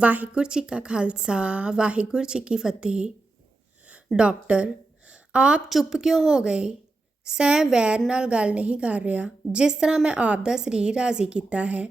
ਵਾਹਿਗੁਰੂ ਜੀ ਕਾ ਖਾਲਸਾ, ਵਾਹਿਗੁਰੂ ਜੀ ਕੀ ਫਤਿਹ। ਡਾਕਟਰ, ਆਪ ਚੁੱਪ ਕਿਉਂ ਹੋ ਗਏ? ਸੈਂ ਵੈਰ ਨਾਲ ਗੱਲ ਨਹੀਂ ਕਰ ਰਿਹਾ, ਜਿਸ ਤਰ੍ਹਾਂ ਮੈਂ ਆਪ ਦਾ ਸਰੀਰ ਰਾਜ਼ੀ ਕੀਤਾ ਹੈ,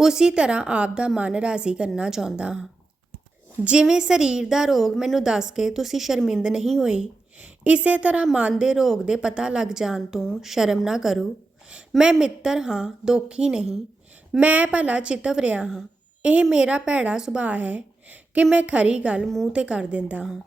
ਉਸੇ ਤਰ੍ਹਾਂ ਆਪ ਦਾ ਮਨ ਰਾਜ਼ੀ ਕਰਨਾ ਚਾਹੁੰਦਾ ਹਾਂ। ਜਿਵੇਂ ਸਰੀਰ ਦਾ ਰੋਗ ਮੈਨੂੰ ਦੱਸ ਕੇ ਤੁਸੀਂ ਸ਼ਰਮਿੰਦ ਨਹੀਂ ਹੋਏ, ਇਸੇ ਤਰ੍ਹਾਂ ਮਨ ਦੇ ਰੋਗ ਦੇ ਪਤਾ ਲੱਗ ਜਾਣ ਤੋਂ ਸ਼ਰਮ ਨਾ ਕਰੋ। ਮੈਂ ਮਿੱਤਰ ਹਾਂ, ਦੋਖੀ ਨਹੀਂ, ਮੈਂ ਭਲਾ ਚਿਤਵ ਰਿਹਾ ਹਾਂ। ਇਹ ਮੇਰਾ ਭੈੜਾ ਸੁਭਾਅ ਹੈ ਕਿ ਮੈਂ ਖਰੀ ਗੱਲ ਮੂੰਹ ਤੇ ਕਰ ਦਿੰਦਾ ਹਾਂ।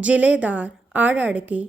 ਜ਼ਿਲ੍ਹੇਦਾਰ ਅੜ ਅੜ ਕੇ,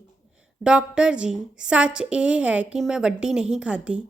ਡਾਕਟਰ ਜੀ, ਸੱਚ ਇਹ ਹੈ ਕਿ ਮੈਂ ਵੱਡੀ ਨਹੀਂ ਖਾਦੀ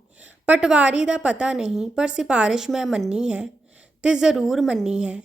ਪਟਵਾਰੀ ਦਾ ਪਤਾ ਨਹੀਂ, ਪਰ ਸਿਫਾਰਿਸ਼ ਮੈਂ ਮੰਨੀ ਹੈ ਤੇ ਜ਼ਰੂਰ ਮੰਨੀ ਹੈ।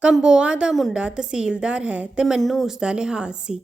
ਕੰਬੋਆ ਦਾ ਮੁੰਡਾ ਤਹਿਸੀਲਦਾਰ ਹੈ ਤੇ ਮੈਨੂੰ ਉਸ ਦਾ ਲਿਹਾਜ਼ ਸੀ।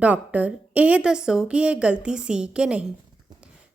ਡਾਕਟਰ, ਇਹ ਦੱਸੋ ਕਿ ਇਹ ਗਲਤੀ ਸੀ ਕਿ ਨਹੀਂ?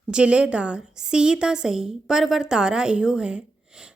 ਜ਼ਿਲ੍ਹੇਦਾਰ, ਸੀ ਤਾਂ ਸਹੀ, ਪਰ ਵਰਤਾਰਾ ਇਹੋ ਹੈ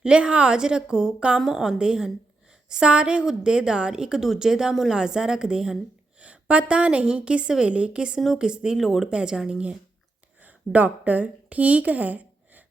ਲਿਹਾਜ਼ ਰੱਖੋ, ਕੰਮ ਆਉਂਦੇ ਹਨ। ਸਾਰੇ ਹੁੱਦੇਦਾਰ ਇੱਕ ਦੂਜੇ ਦਾ ਮੁਲਾਜ਼ਾ ਰੱਖਦੇ ਹਨ। ਪਤਾ ਨਹੀਂ ਕਿਸ ਵੇਲੇ ਕਿਸ ਨੂੰ ਕਿਸ ਦੀ ਲੋੜ ਪੈ ਜਾਣੀ ਹੈ। ਡਾਕਟਰ, ਠੀਕ ਹੈ,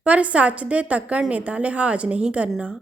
ਪਰ ਸੱਚ ਦੇ ਤੱਕੜ ਨੇ ਤਾਂ ਲਿਹਾਜ਼ ਨਹੀਂ ਕਰਨਾ।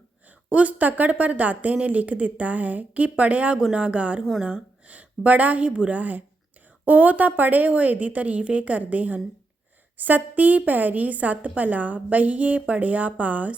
ਉਸ ਤੱਕੜ ਪਰ ਦਾਤੇ ਨੇ ਲਿਖ ਦਿੱਤਾ ਹੈ ਕਿ ਪੜਿਆ ਗੁਨਾਹਗਾਰ ਹੋਣਾ ਬੜਾ ਹੀ ਬੁਰਾ ਹੈ। ਉਹ ਤਾਂ ਪੜੇ ਹੋਏ ਦੀ ਤਾਰੀਫ ਇਹ ਕਰਦੇ ਹਨ। ਸੱਤੀ ਪੈਰੀ ਸਤ ਭਲਾ ਬਹੀਏ ਪੜਿਆ ਪਾਸ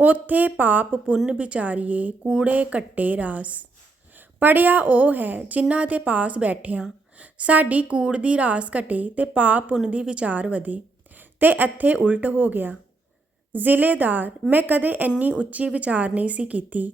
ਉਥੇ ਪਾਪ ਪੁੰਨ ਵਿਚਾਰੀਏ, ਕੂੜੇ ਕੱਟੇ ਰਾਸ। ਪੜਿਆ ਉਹ ਹੈ, ਜਿਨ੍ਹਾਂ ਦੇ ਪਾਸ ਬੈਠਿਆਂ, ਸਾਡੀ ਕੂੜ ਦੀ ਰਾਸ ਘਟੇ ਤੇ ਪਾਪ ਪੁੰਨ ਦੀ ਵਿਚਾਰ ਵਧੇ, ਤੇ ਇੱਥੇ ਉਲਟ ਹੋ ਗਿਆ। ਜ਼ਿਲ੍ਹੇਦਾਰ, ਮੈਂ ਕਦੇ ਇੰਨੀ ਉੱਚੀ ਵਿਚਾਰ ਨਹੀਂ ਸੀ ਕੀਤੀ।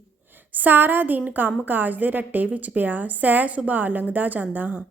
ਸਾਰਾ ਦਿਨ ਕੰਮ-ਕਾਜ ਦੇ ਰੱਟੇ ਵਿੱਚ ਪਿਆ, ਸਹਿ ਸੁਭਾਅ ਲੰਘਦਾ ਜਾਂਦਾ ਹਾਂ।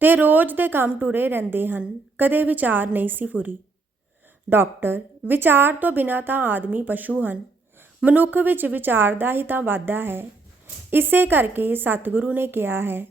ਤੇ ਰੋਜ਼ ਦੇ ਕੰਮ ਟੁਰੇ ਰਹਿੰਦੇ ਹਨ, ਕਦੇ ਵਿਚਾਰ ਨਹੀਂ ਸੀ ਫੁਰੀ ਡਾਕਟਰ ਵਿਚਾਰ ਤੋਂ ਬਿਨਾ ਤਾਂ ਆਦਮੀ ਪਸ਼ੂ ਹਨ। ਮਨੁੱਖ ਵਿੱਚ ਵਿਚਾਰ ਦਾ ਹੀ ਤਾਂ ਵਾਧਾ ਹੈ। ਇਸੇ ਕਰਕੇ ਸਤਿਗੁਰੂ ਨੇ ਕਿਹਾ ਹੈ,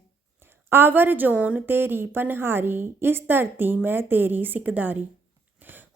ਆਵਰ ਜੋਨ ਤੇਰੀ ਪਨਹਾਰੀ, ਇਸ ਧਰਤੀ ਮੈਂ ਤੇਰੀ ਸਿਕਦਾਰੀ।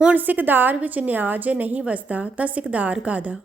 ਹੁਣ ਸਿਕਦਾਰ ਵਿੱਚ ਨਿਆਂ ਜੇ ਨਹੀਂ ਵਸਦਾ ਤਾਂ ਸਿਕਦਾਰ ਕਾਦਾ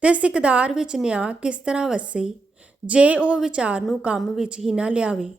ਤੇ ਸਿਕਦਾਰ ਵਿੱਚ ਨਿਆਂ ਕਿਸ ਤਰ੍ਹਾਂ ਵਸੇ? ਜੇ ਉਹ ਵਿਚਾਰ ਨੂੰ ਕੰਮ ਵਿੱਚ ਹੀ ਨਾ ਲਿਆਵੇ।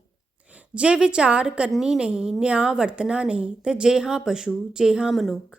ਜੇ ਵਿਚਾਰ ਕਰਨੀ ਨਹੀਂ, ਨਿਆਂ ਵਰਤਣਾ ਨਹੀਂ, ਤੇ ਜੇਹਾ ਪਸ਼ੂ ਜੇ ਹਾਂ ਮਨੁੱਖ।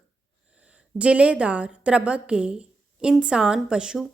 ਜ਼ਿਲ੍ਹੇਦਾਰ ਤ੍ਰਬਕ ਕੇ ਇਨਸਾਨ ਪਸ਼ੂ।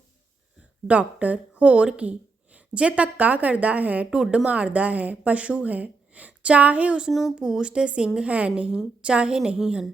ਡਾਕਟਰ, ਹੋਰ ਕੀ? ਜੇ ਧੱਕਾ ਕਰਦਾ ਹੈ, ਢੁੱਡ ਮਾਰਦਾ ਹੈ, ਪਸ਼ੂ ਹੈ, ਚਾਹੇ ਉਸ ਨੂੰ ਪੂਛ ਤੇ ਸਿੰਘ ਹੈ ਨਹੀਂ, ਚਾਹੇ ਨਹੀਂ ਹਨ।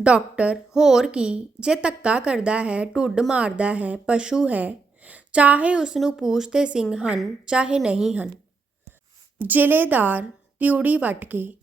ਡਾਕਟਰ, ਹੋਰ ਕੀ? ਜੇ ਧੱਕਾ ਕਰਦਾ ਹੈ, ਢੁੱਡ ਮਾਰਦਾ ਹੈ, ਪਸ਼ੂ ਹੈ, ਚਾਹੇ ਉਸ ਨੂੰ ਪੂਛ ਤੇ ਸਿੰਘ ਹਨ, ਚਾਹੇ ਨਹੀਂ ਹਨ। ਜ਼ਿਲ੍ਹੇਦਾਰ, ਤਿਉੜੀ ਵੱਟ ਕੇ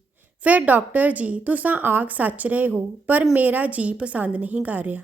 ਫਿਰ ਡਾਕਟਰ ਜੀ, ਤੁਸੀਂ ਆਖ ਸੱਚ ਰਹੇ ਹੋ, ਪਰ ਮੇਰਾ ਜੀ ਪਸੰਦ ਨਹੀਂ ਕਰ ਰਿਹਾ।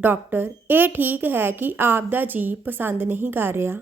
ਡਾਕਟਰ, ਇਹ ਠੀਕ ਹੈ ਕਿ ਆਪ ਦਾ ਜੀ ਪਸੰਦ ਨਹੀਂ ਕਰ ਰਿਹਾ,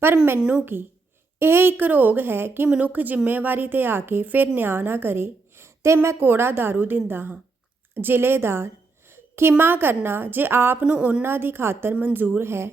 ਪਰ ਮੈਨੂੰ ਕੀ? ਇਹ ਇੱਕ ਰੋਗ ਹੈ ਕਿ ਮਨੁੱਖ ਜ਼ਿੰਮੇਵਾਰੀ ਤੇ ਆ ਕੇ ਫਿਰ ਨਿਆਂ ਨਾ ਕਰੇ ਤੇ ਮੈਂ ਕੋੜਾ दारू ਦਿੰਦਾ ਹਾਂ। ਜ਼ਿਲ੍ਹੇਦਾਰ, ਖਿਮਾ ਕਰਨਾ ਜੇ ਆਪ ਨੂੰ ਉਹਨਾਂ ਦੀ ਖਾਤਰ ਮਨਜ਼ੂਰ ਹੈ,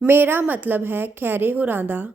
ਮੇਰਾ ਮਤਲਬ ਹੈ ਖੈਰੇ ਹੋਰਾਂ ਦਾ,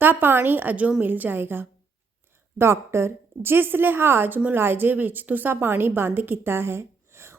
ਤਾਂ ਪਾਣੀ ਅਜੋ ਮਿਲ ਜਾਏਗਾ। ਡਾਕਟਰ, ਜਿਸ ਲਿਹਾਜ਼ ਮੁਲਾਇਜੇ ਵਿੱਚ ਤੁਸੀਂ ਪਾਣੀ ਬੰਦ ਕੀਤਾ ਹੈ,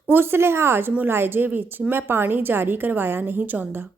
ਉਸ ਲਿਹਾਜ਼ ਮੁਲਾਇਜੇ ਵਿੱਚ ਮੈਂ ਪਾਣੀ ਜਾਰੀ ਕਰਵਾਇਆ ਨਹੀਂ ਚਾਹੁੰਦਾ।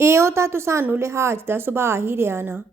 ਇਉਂ ਤਾਂ ਤੁਹਾਨੂੰ ਲਿਹਾਜ਼ ਦਾ ਸੁਭਾਅ ਹੀ ਰਿਹਾ ਨਾ।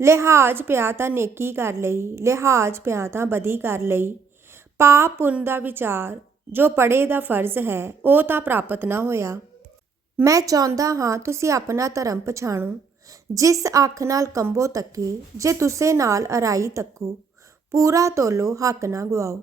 ਲਿਹਾਜ਼ ਪਿਆ ਤਾਂ ਨੇਕੀ ਕਰ ਲਈ, ਲਿਹਾਜ਼ ਪਿਆ ਤਾਂ ਬਦੀ ਕਰ ਲਈ। ਪਾਪ ਪੁੰਨ ਦਾ ਵਿਚਾਰ, ਜੋ ਪੜੇ ਦਾ ਫਰਜ਼ ਹੈ, ਉਹ ਤਾਂ ਪ੍ਰਾਪਤ ਨਾ ਹੋਇਆ। ਮੈਂ ਚਾਹੁੰਦਾ ਹਾਂ ਤੁਸੀਂ ਆਪਣਾ ਧਰਮ ਪਛਾਣੋ। ਜਿਸ ਅੱਖ ਨਾਲ ਕੰਬੋ ਤੱਕੇ, ਜੇ ਤੁਸੇ ਨਾਲ ਅਰਾਈ ਤੱਕੋ, ਪੂਰਾ ਤੋਲੋ ਹੱਕ ਨਾ ਗਵਾਓ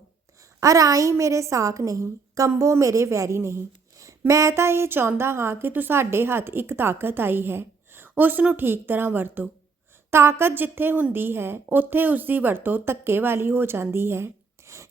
ਅਰਾਈ ਮੇਰੇ ਸਾਖ ਨਹੀਂ, ਕੰਬੋ ਮੇਰੇ ਵੈਰੀ ਨਹੀਂ। ਮੈਂ ਤਾਂ ਇਹ ਚਾਹੁੰਦਾ ਹਾਂ ਕਿ ਤੁਹਾਡੇ ਹੱਥ ਇੱਕ ਤਾਕਤ ਆਈ ਹੈ ਉਸ ਨੂੰ ਠੀਕ ਤਰ੍ਹਾਂ ਵਰਤੋ। ਤਾਕਤ ਜਿੱਥੇ ਹੁੰਦੀ ਹੈ, ਉੱਥੇ ਉਸ ਦੀ ਵਰਤੋਂ ਧੱਕੇ ਵਾਲੀ ਹੋ ਜਾਂਦੀ ਹੈ।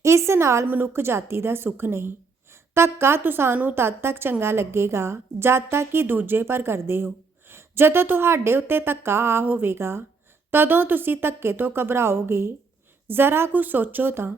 ਇਸ ਨਾਲ ਮਨੁੱਖ ਜਾਤੀ ਦਾ ਸੁੱਖ ਨਹੀਂ। ਧੱਕਾ ਤੁਸਾਨੂੰ ਤਦ ਤੱਕ ਚੰਗਾ ਲੱਗੇਗਾ, ਜਦ ਤੱਕ ਕਿ ਦੂਜੇ ਪਰ ਕਰਦੇ ਹੋ। ਜਦੋਂ ਤੁਹਾਡੇ ਉੱਤੇ ਧੱਕਾ ਆ ਹੋਵੇਗਾ, ਤਦੋਂ ਤੁਸੀਂ ਧੱਕੇ ਤੋਂ ਘਬਰਾਓਗੇ। ਜ਼ਰਾ ਕੁ ਸੋਚੋ ਤਾਂ,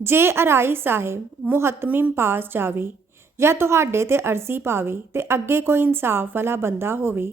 ਜੇ ਅਰਾਈ ਸਾਹਿਬ ਮੁਹਤਮਿਮ ਪਾਸ ਜਾਵੇ ਜਾਂ ਤੁਹਾਡੇ ਤੇ ਅਰਜ਼ੀ ਪਾਵੇ ਤੇ ਅੱਗੇ ਕੋਈ ਇਨਸਾਫ ਵਾਲਾ ਬੰਦਾ ਹੋਵੇ,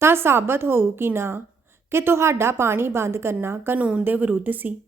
ਤਾਂ ਸਾਬਤ ਹੋਊ ਕਿ ਨਾ, ਕਿ ਤੁਹਾਡਾ ਪਾਣੀ ਬੰਦ ਕਰਨਾ ਕਾਨੂੰਨ ਦੇ ਵਿਰੁੱਧ ਸੀ।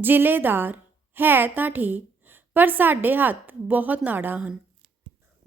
ਜ਼ਿਲ੍ਹੇਦਾਰ, ਹੈ ਤਾਂ ਠੀਕ, ਪਰ ਸਾਡੇ ਹੱਥ ਬਹੁਤ ਨਾੜਾ ਹਨ।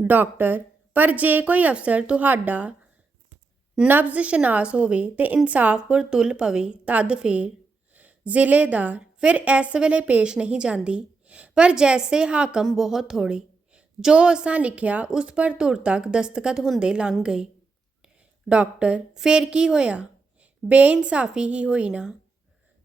ਡਾਕਟਰ, ਪਰ ਜੇ ਕੋਈ ਅਫਸਰ ਤੁਹਾਡਾ ਨਬਜ਼ ਸ਼ਨਾਸ ਹੋਵੇ ਤੇ ਇਨਸਾਫਪੁਰ ਤੁਲ ਪਵੇ, ਤਦ ਫੇਰ। ਜ਼ਿਲ੍ਹੇਦਾਰ, ਫਿਰ ਇਸ ਵੇਲੇ ਪੇਸ਼ ਨਹੀਂ ਜਾਂਦੀ, ਪਰ ਜੈਸੇ ਹਾਕਮ ਬਹੁਤ ਥੋੜੇ ਜੋ ਅਸਾਂ ਲਿਖਿਆ, ਉਸ ਪਰ ਤੁਰ ਤੱਕ ਦਸਤਖਤ ਹੁੰਦੇ ਲੰਘ ਗਏ। ਡਾਕਟਰ, ਫੇਰ ਕੀ ਹੋਇਆ? ਬੇਇਨਸਾਫੀ ਹੀ ਹੋਈ ਨਾ।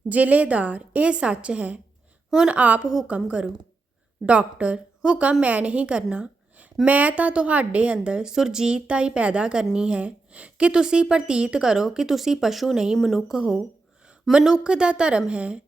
ਜ਼ਿਲ੍ਹੇਦਾਰ, ਇਹ ਸੱਚ ਹੈ। ਹੁਣ ਆਪ ਹੁਕਮ ਕਰੋ। ਡਾਕਟਰ, ਹੁਕਮ ਮੈਂ ਨਹੀਂ ਕਰਨਾ। ਮੈਂ ਤਾਂ ਤੁਹਾਡੇ ਅੰਦਰ ਸੁਰਜੀਤਤਾ ਹੀ ਪੈਦਾ ਕਰਨੀ ਹੈ ਕਿ ਤੁਸੀਂ ਪ੍ਰਤੀਤ ਕਰੋ ਕਿ ਤੁਸੀਂ ਪਸ਼ੂ ਨਹੀਂ, ਮਨੁੱਖ ਹੋ। ਮਨੁੱਖ ਦਾ ਧਰਮ ਹੈ,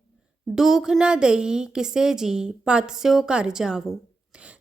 ਦੁੱਖ ਨਾ ਦੇਈ ਕਿਸੇ ਜੀ ਪਤ ਸਿਓ ਘਰ ਜਾਵੋ।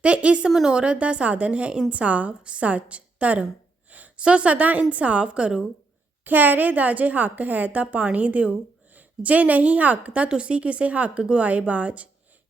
ਤੇ ਇਸ ਮਨੋਰਥ ਦਾ ਸਾਧਨ ਹੈ ਇਨਸਾਫ, ਸੱਚ, ਧਰਮ। ਸੋ ਸਦਾ ਇਨਸਾਫ ਕਰੋ। ਖੈਰੇ ਦਾ ਜੇ ਹੱਕ ਹੈ ਤਾਂ ਪਾਣੀ ਦਿਓ। ਜੇ ਨਹੀਂ ਹੱਕ ਤਾਂ ਤੁਸੀਂ ਕਿਸੇ ਹੱਕ ਗਵਾਏ ਬਾਜ।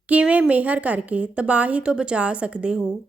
ਕਿਵੇਂ ਮਿਹਰ ਕਰਕੇ ਤਬਾਹੀ ਤੋਂ ਬਚਾ ਸਕਦੇ ਹੋ?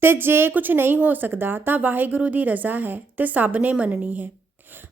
ਤੇ ਜੇ ਕੁਝ ਨਹੀਂ ਹੋ ਸਕਦਾ ਤਾਂ ਵਾਹਿਗੁਰੂ ਦੀ ਰਜ਼ਾ ਹੈ ਤੇ ਸਭ ਨੇ ਮੰਨਣੀ ਹੈ।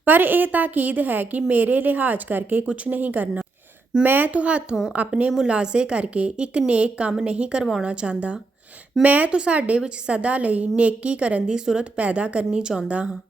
ਪਰ ਇਹ ਤਾਕੀਦ ਹੈ ਕਿ ਮੇਰੇ ਲਿਹਾਜ਼ ਕਰਕੇ ਕੁਝ ਨਹੀਂ ਕਰਨਾ। ਮੈਂ ਤੁਹਾਥੋਂ ਆਪਣੇ ਮੁਲਾਜ਼ੇ ਕਰਕੇ ਇੱਕ ਨੇਕ ਕੰਮ ਨਹੀਂ ਕਰਵਾਉਣਾ ਚਾਹੁੰਦਾ। ਮੈਂ ਤੁਹਾਡੇ ਵਿੱਚ ਸਦਾ ਲਈ ਨੇਕੀ ਕਰਨ ਦੀ ਸੁਰਤ ਪੈਦਾ ਕਰਨੀ ਚਾਹੁੰਦਾ ਹਾਂ।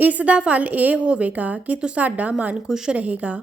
ਇਸ ਦਾ ਫਲ ਇਹ ਹੋਵੇਗਾ ਕਿ ਤੁਹਾਡਾ ਮਨ ਖੁਸ਼ ਰਹੇਗਾ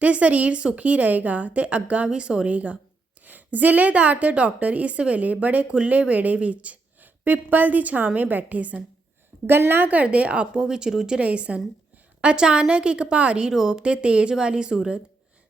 ਤੇ ਸਰੀਰ ਸੁਖੀ ਰਹੇਗਾ ਤੇ ਅੱਗਾ ਵੀ ਸੋਰੇਗਾ। ਜ਼ਿਲ੍ਹੇਦਾਰ ਤੇ ਡਾਕਟਰ ਇਸ ਵੇਲੇ ਬੜੇ ਖੁੱਲੇ ਵੇੜੇ ਵਿੱਚ ਪਿੱਪਲ ਦੀ ਛਾਵੇਂ ਬੈਠੇ ਸਨ। ਗੱਲਾਂ ਕਰਦੇ ਆਪੋ ਵਿੱਚ ਰੁੱਝ ਰਹੇ ਸਨ। ਅਚਾਨਕ ਇੱਕ ਭਾਰੀ ਰੋਪ ਤੇ ਤੇਜ਼ ਵਾਲੀ ਸੂਰਤ,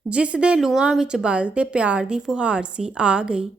ਜਿਸ ਦੇ ਲੂਆਂ ਵਿੱਚ ਬਲ ਤੇ ਪਿਆਰ ਦੀ ਫੁਹਾਰ ਸੀ, ਆ ਗਈ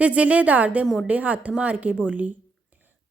ਤੇ ਜ਼ਿਲ੍ਹੇਦਾਰ ਦੇ ਮੋਢੇ ਹੱਥ ਮਾਰ ਕੇ ਬੋਲੀ,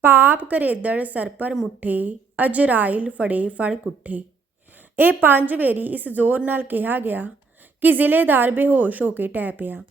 ਪਾਪ ਕਰੇਦੜ ਸਰਪਰ ਮੁੱਠੇ, ਅਜਰਾਇਲ ਫੜੇ ਫੜ ਕੁੱਠੇ। ਇਹ ਪੰਜ ਵੇਰੀ ਇਸ ਜ਼ੋਰ ਨਾਲ ਕਿਹਾ ਗਿਆ ਕਿ ਜ਼ਿਲ੍ਹੇਦਾਰ ਬੇਹੋਸ਼ ਹੋ ਕੇ ਟੈ ਪਿਆ।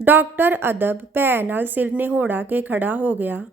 ਡਾਕਟਰ ਅਦਬ ਭੈ ਨਾਲ ਸਿਰ ਨਿਹੋੜਾ ਕੇ ਖੜਾ ਹੋ ਗਿਆ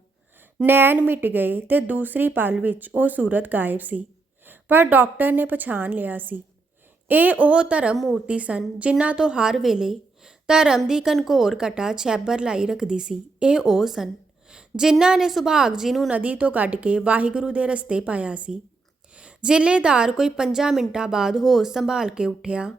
ਨੈਣ ਮਿਟ ਗਏ ਤੇ ਦੂਸਰੀ ਪਲ ਵਿੱਚ ਉਹ ਸੂਰਤ ਗਾਇਬ ਸੀ। ਪਰ ਡਾਕਟਰ ਨੇ ਪਛਾਣ ਲਿਆ ਸੀ। ਇਹ ਉਹ ਧਰਮ ਮੂਰਤੀ ਸਨ ਜਿਨ੍ਹਾਂ ਤੋਂ ਹਰ ਵੇਲੇ ਧਰਮ ਦੀ ਕਨਕੋਰ ਕਟਾ ਛੈਬਰ ਲਾਈ ਰੱਖਦੀ ਸੀ। ਇਹ ਉਹ ਸਨ ਜਿਨ੍ਹਾਂ ਨੇ ਸੁਭਾਗ ਜੀ ਨੂੰ ਨਦੀ ਤੋਂ ਕੱਢ ਕੇ ਵਾਹਿਗੁਰੂ ਦੇ ਰਸਤੇ ਪਾਇਆ ਸੀ। ਜ਼ਿਲ੍ਹੇਦਾਰ ਕੋਈ 5 ਮਿੰਟਾਂ ਬਾਅਦ ਹੋਸ਼ ਸੰਭਾਲ ਕੇ ਉੱਠਿਆ।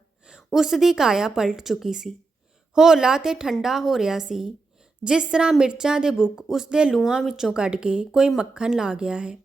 ਉਸ ਦੀ ਕਾਇਆ ਪਲਟ ਚੁੱਕੀ ਸੀ। ਹੋਲਾ ਤੇ ਠੰਡਾ ਹੋ ਰਿਹਾ ਸੀ ਜਿਸ ਤਰ੍ਹਾਂ ਮਿਰਚਾਂ ਦੇ ਬੁੱਕ ਉਸ ਦੇ ਲੂਆਂ ਵਿੱਚੋਂ ਕੱਢ ਕੇ ਕੋਈ ਮੱਖਣ ਲਾ ਗਿਆ ਹੈ।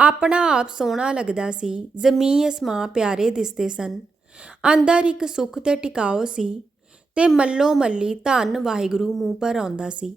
ਆਪਣਾ ਆਪ ਸੋਹਣਾ ਲੱਗਦਾ ਸੀ, ਜ਼ਮੀਨ ਅਸਮਾਂ ਪਿਆਰੇ ਦਿਸਦੇ ਸਨ। ਅੰਦਰ ਇੱਕ ਸੁੱਖ ਤੇ ਟਿਕਾਓ ਸੀ ਤੇ ਮੱਲੋ ਮੱਲੀ ਧੰਨ ਵਾਹਿਗੁਰੂ ਮੂੰਹ ਪਰ ਆਉਂਦਾ ਸੀ।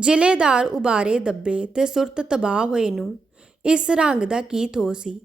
ਜ਼ਿਲ੍ਹੇਦਾਰ ਉਬਾਰੇ ਦੱਬੇ ਤੇ ਸੁਰਤ ਤਬਾਹ ਹੋਏ ਨੂੰ ਇਸ ਰੰਗ ਦਾ ਕੀ ਥੋ ਸੀ?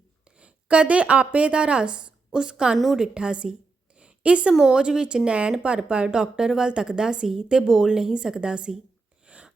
ਕਦੇ ਆਪੇ ਦਾ ਰਸ ਉਸ ਕਾਨੂੰ ਡਿੱਠਾ ਸੀ। ਇਸ ਮੋਜ ਵਿੱਚ ਨੈਣ ਭਰ ਭਰ ਡਾਕਟਰ ਵੱਲ ਤੱਕਦਾ ਸੀ ਤੇ ਬੋਲ ਨਹੀਂ ਸਕਦਾ ਸੀ।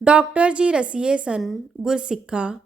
ਡਾਕਟਰ ਜੀ ਰਸੀਏ ਸਨ, ਗੁਰਸਿੱਖਾ,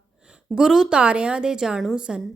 ਗੁਰੂ ਤਾਰਿਆਂ ਦੇ ਜਾਣੂ ਸਨ।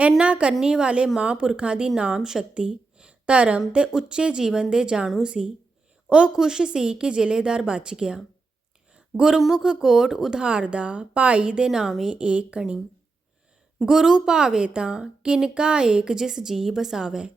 ਇੰਨਾ ਕਰਨੀ ਵਾਲੇ ਮਹਾਂਪੁਰਖਾਂ ਦੀ ਨਾਮ ਸ਼ਕਤੀ, ਧਰਮ ਤੇ ਉੱਚੇ ਜੀਵਨ ਦੇ ਜਾਣੂ ਸੀ। ਉਹ ਖੁਸ਼ ਸੀ ਕਿ ਜ਼ਿਲ੍ਹੇਦਾਰ ਬਚ ਗਿਆ। ਗੁਰਮੁਖ ਕੋਟ ਉਧਾਰ ਦਾ ਭਾਈ ਦੇ ਨਾਵੇਂ ਏਕ ਕਣੀ। ਗੁਰੂ ਭਾਵੇ ਤਾਂ ਕਿਨਕਾ ਏਕ ਜਿਸ ਜੀ ਬਸਾਵੇ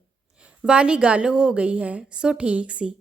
ਵਾਲੀ ਗੱਲ ਹੋ ਗਈ ਹੈ, ਸੋ ਠੀਕ ਸੀ।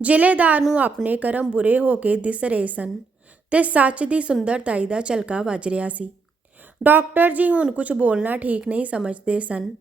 ਜ਼ਿਲ੍ਹੇਦਾਰ ਨੂੰ ਆਪਣੇ ਕਰਮ ਬੁਰੇ ਹੋ ਕੇ ਦਿਸ ਰਹੇ ਸਨ ਤੇ ਸੱਚ ਦੀ ਸੁੰਦਰਤਾਈ ਦਾ ਝਲਕਾ ਵੱਜ ਰਿਹਾ ਸੀ। ਡਾਕਟਰ ਜੀ ਹੁਣ ਕੁਝ ਬੋਲਣਾ ਠੀਕ ਨਹੀਂ ਸਮਝਦੇ ਸਨ।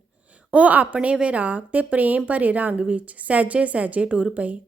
ਉਹ ਆਪਣੇ ਵਿਰਾਗ ਤੇ ਪ੍ਰੇਮ ਭਰੇ ਰੰਗ ਵਿੱਚ ਸਹਿਜੇ ਸਹਿਜੇ ਟੁਰ ਪਏ।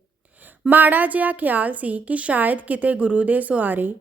ਮਾੜਾ ਜਿਹਾ ਖਿਆਲ ਸੀ ਕਿ ਸ਼ਾਇਦ ਕਿਤੇ ਗੁਰੂ ਦੇ ਸੁਆਰੇ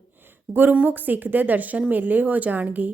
ਗੁਰਮੁਖ ਸਿੱਖ ਦੇ ਦਰਸ਼ਨ ਮੇਲੇ ਹੋ ਜਾਣਗੇ,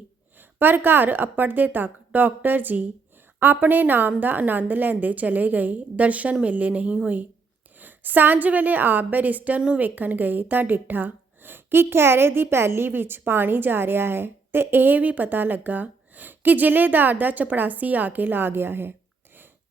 ਪਰ ਘਰ ਅੱਪੜਦੇ ਤੱਕ ਡਾਕਟਰ ਜੀ ਆਪਣੇ ਨਾਮ ਦਾ ਆਨੰਦ ਲੈਂਦੇ ਚਲੇ ਗਏ, ਦਰਸ਼ਨ ਮੇਲੇ ਨਹੀਂ ਹੋਏ। ਸਾਂਝ ਵੇਲੇ ਆਪ ਬੈਰਿਸਟਰ ਨੂੰ ਵੇਖਣ ਗਏ ਤਾਂ ਡਿੱਠਾ ਕਿ ਖੈਰੇ ਦੀ ਪੈਲੀ ਵਿੱਚ ਪਾਣੀ ਜਾ ਰਿਹਾ ਹੈ ਤੇ ਇਹ ਵੀ ਪਤਾ ਲੱਗਾ ਕਿ ਜ਼ਿਲ੍ਹੇਦਾਰ ਦਾ ਚਪੜਾਸੀ ਆ ਕੇ ਲਾ ਗਿਆ ਹੈ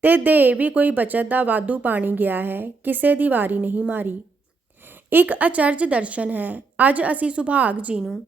ਤੇ ਦੇ ਵੀ ਕੋਈ ਬਚਤ ਦਾ ਵਾਧੂ ਪਾਣੀ ਗਿਆ ਹੈ, ਕਿਸੇ ਦੀ ਵਾਰੀ ਨਹੀਂ ਮਾਰੀ। ਇੱਕ ਅਚਰਜ ਦਰਸ਼ਨ ਹੈ, ਅੱਜ ਅਸੀਂ ਸੁਭਾਗ ਜੀ ਨੂੰ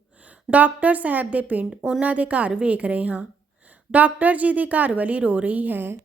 ਡਾਕਟਰ ਸਾਹਿਬ ਦੇ ਪਿੰਡ ਉਹਨਾਂ ਦੇ ਘਰ ਵੇਖ ਰਹੇ ਹਾਂ। ਡਾਕਟਰ ਜੀ ਦੀ ਘਰਵਾਲੀ ਰੋ ਰਹੀ ਹੈ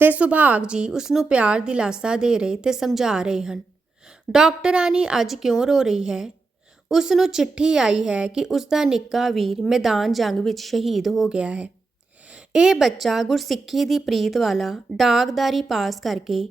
ਤੇ ਸੁਭਾਗ ਜੀ ਉਸ ਨੂੰ ਪਿਆਰ ਦਿਲਾਸਾ ਦੇ ਰਹੇ ਤੇ ਸਮਝਾ ਰਹੇ ਹਨ। ਡਾਕਟਰਾਨੀ ਅੱਜ ਕਿਉਂ ਰੋ ਰਹੀ ਹੈ? ਉਸ ਨੂੰ ਚਿੱਠੀ ਆਈ ਹੈ ਕਿ ਉਸ ਦਾ ਨਿੱਕਾ ਵੀਰ ਮੈਦਾਨ ਜੰਗ ਵਿੱਚ ਸ਼ਹੀਦ ਹੋ ਗਿਆ ਹੈ। ਇਹ ਬੱਚਾ ਗੁਰਸਿੱਖੀ ਦੀ ਪ੍ਰੀਤ ਵਾਲਾ ਡਾਕਦਾਰੀ ਪਾਸ ਕਰਕੇ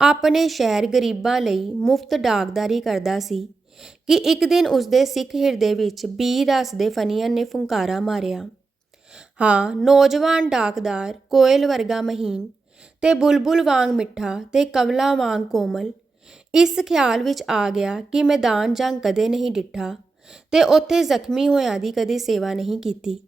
ਆਪਣੇ ਸ਼ਹਿਰ ਗਰੀਬਾਂ ਲਈ ਮੁਫਤ ਡਾਕਦਾਰੀ ਕਰਦਾ ਸੀ ਕਿ ਇੱਕ ਦਿਨ ਉਸ ਦੇ ਸਿੱਖ ਹਿਰਦੇ ਵਿੱਚ ਬੀਰ ਰਸ ਦੇ ਫਨੀਆਂ ਨੇ ਫੁੰਕਾਰਾ ਮਾਰਿਆ। ਹਾਂ, ਨੌਜਵਾਨ ਡਾਕਦਾਰ, ਕੋਇਲ ਵਰਗਾ ਮਹੀਨ ਤੇ ਬੁਲਬੁਲ ਵਾਂਗ ਮਿੱਠਾ ਤੇ ਕਮਲਾ ਵਾਂਗ ਕੋਮਲ। ਇਸ ਖਿਆਲ ਵਿੱਚ ਆ ਗਿਆ ਕਿ ਮੈਦਾਨ ਜੰਗ ਕਦੇ ਨਹੀਂ ਡਿੱਠਾ ਤੇ ਉੱਥੇ ਜ਼ਖਮੀ ਹੋਇਆਂ ਦੀ ਕਦੇ ਸੇਵਾ ਨਹੀਂ ਕੀਤੀ।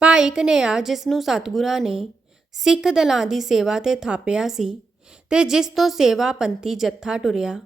ਭਾਈ ਕਨਿਆ ਜਿਸ ਨੂੰ ਸਤਿਗੁਰਾਂ ਨੇ ਸਿੱਖ ਦਲਾਂ ਦੀ ਸੇਵਾ ਤੇ ਥਾਪਿਆ ਸੀ ਤੇ ਜਿਸ ਤੋਂ ਸੇਵਾ ਪੰਥੀ ਜੱਥਾ ਟੁਰਿਆ,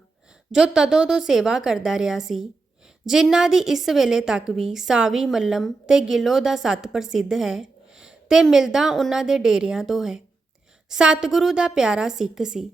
ਜੋ ਤਦੋਂ ਤੋਂ ਸੇਵਾ ਕਰਦਾ ਰਿਹਾ ਸੀ, ਜਿਨ੍ਹਾਂ ਦੀ ਇਸ ਵੇਲੇ ਤੱਕ ਵੀ ਸਾਵੀ ਮੱਲਮ ਤੇ ਗਿੱਲੋ ਦਾ ਸੱਤ ਪ੍ਰਸਿੱਧ ਹੈ ਤੇ ਮਿਲਦਾ ਉਹਨਾਂ ਦੇ ਡੇਰਿਆਂ ਤੋਂ ਹੈ। ਸਤਿਗੁਰੂ ਦਾ ਪਿਆਰਾ ਸਿੱਖ ਸੀ।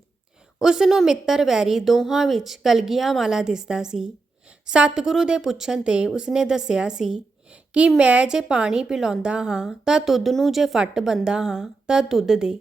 ਉਸ ਨੂੰ ਮਿੱਤਰ ਵੈਰੀ ਦੋਹਾਂ ਵਿੱਚ ਕਲਗੀਆਂ ਵਾਲਾ ਦਿਸਦਾ ਸੀ। ਸਤਿਗੁਰੂ ਦੇ ਪੁੱਛਣ ਤੇ ਉਸਨੇ ਦੱਸਿਆ ਸੀ ਕਿ ਮੈਂ ਜੇ ਪਾਣੀ ਪਿਲਾਉਂਦਾ ਹਾਂ ਤਾਂ ਤੁਧ ਨੂੰ ਜੇ ਫੱਟ ਬੰਦਾ ਹਾਂ ਤਾਂ ਤੁਧ ਦੇ।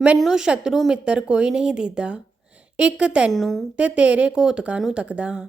ਮੈਨੂੰ ਸ਼ਤਰੂ ਮਿੱਤਰ ਕੋਈ ਨਹੀਂ ਦੀਦਾ ਇੱਕ ਤੈਨੂੰ ਤੇ ਤੇਰੇ ਘੋਤਕਾਂ ਨੂੰ ਤੱਕਦਾ ਹਾਂ।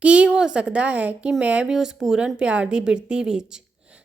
ਕੀ ਹੋ ਸਕਦਾ ਹੈ ਕਿ ਮੈਂ ਵੀ ਉਸ ਪੂਰਨ ਪਿਆਰ ਦੀ ਬਿਰਤੀ ਵਿੱਚ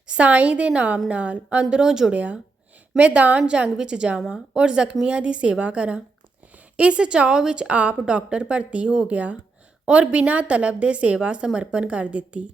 ਸਾਈਂ ਦੇ ਨਾਮ ਨਾਲ ਅੰਦਰੋਂ ਜੁੜਿਆ ਮੈਦਾਨ ਜੰਗ ਵਿੱਚ ਜਾਵਾਂ ਔਰ ਜ਼ਖਮੀਆਂ ਦੀ ਸੇਵਾ ਕਰਾਂ। ਇਸ ਚਾਅ ਵਿੱਚ ਆਪ ਡਾਕਟਰ ਭਰਤੀ ਹੋ ਗਿਆ ਔਰ ਬਿਨਾਂ ਤਲਬ ਦੇ ਸੇਵਾ ਸਮਰਪਣ ਕਰ ਦਿੱਤੀ।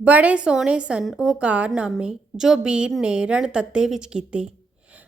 ਬੜੇ ਸੋਹਣੇ ਸਨ ਉਹ ਕਾਰਨਾਮੇ ਜੋ ਵੀਰ ਨੇ ਰਣਤੱਤੇ ਵਿੱਚ ਕੀਤੇ।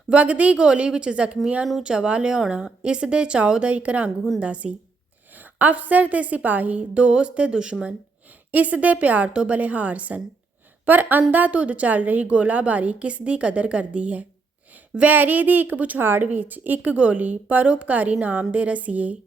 ਵਗਦੀ ਗੋਲੀ ਵਿੱਚ ਜ਼ਖਮੀਆਂ ਨੂੰ ਚਵਾ ਲਿਆਉਣਾ ਇਸ ਦੇ ਚਾਉ ਦਾ ਇੱਕ ਰੰਗ ਹੁੰਦਾ ਸੀ। ਅਫਸਰ ਤੇ ਸਿਪਾਹੀ, ਦੋਸਤ ਤੇ ਦੁਸ਼ਮਣ ਇਸ ਦੇ ਪਿਆਰ ਤੋਂ ਬਲਿਹਾਰ ਸਨ। ਪਰ ਅੰਧਾ ਧੁੱਧ ਚੱਲ ਰਹੀ ਗੋਲਾਬਾਰੀ ਕਿਸ ਦੀ ਕਦਰ ਕਰਦੀ ਹੈ? ਵੈਰੀ ਦੀ ਇੱਕ ਬੁਛਾੜ ਵਿੱਚ ਇੱਕ ਗੋਲੀ ਪਰਉਪਕਾਰੀ ਨਾਮ ਦੇ ਰਸੀਏ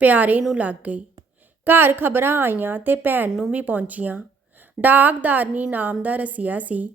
ਪਿਆਰੇ ਨੂੰ ਲੱਗ ਗਈ। ਘਰ ਖਬਰਾਂ ਆਈਆਂ ਤੇ ਭੈਣ ਨੂੰ ਵੀ ਪਹੁੰਚੀਆਂ। ਡਾਕਦਾਰਨੀ ਨਾਮ ਦਾ ਰਸੀਆ ਸੀ।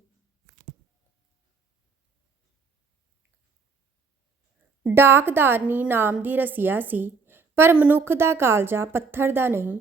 ਡਾਕਦਾਰਨੀ ਨਾਮ ਦੀ ਰਸੀਆ ਸੀ, ਪਰ ਮਨੁੱਖ ਦਾ ਕਾਲਜਾ ਪੱਥਰ ਦਾ ਨਹੀਂ।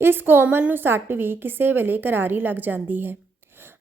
ਇਸ ਕੋਮਲ ਨੂੰ ਸੱਟ ਵੀ ਕਿਸੇ ਵੇਲੇ ਕਰਾਰੀ ਲੱਗ ਜਾਂਦੀ ਹੈ।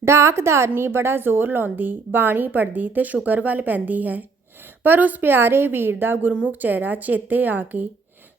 ਡਾਕਦਾਰਨੀ ਬੜਾ ਜ਼ੋਰ ਲਾਉਂਦੀ, ਬਾਣੀ ਪੜਦੀ ਤੇ ਸ਼ੁਕਰ ਵੱਲ ਪੈਂਦੀ ਹੈ। ਪਰ ਉਸ ਪਿਆਰੇ ਵੀਰ ਦਾ ਗੁਰਮੁਖ ਚਿਹਰਾ ਚੇਤੇ ਆ ਕੇ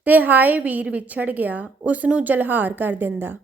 ਤੇ ਹਾਏ ਵੀਰ ਵਿਛੜ ਗਿਆ ਉਸ ਨੂੰ ਜਲਹਾਰ ਕਰ ਦਿੰਦਾ।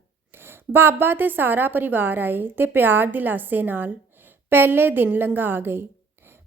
ਬਾਬਾ ਤੇ ਸਾਰਾ ਪਰਿਵਾਰ ਆਏ ਤੇ ਪਿਆਰ ਦਿਲਾਸੇ ਨਾਲ ਪਹਿਲੇ ਦਿਨ ਲੰਘਾ ਗਏ।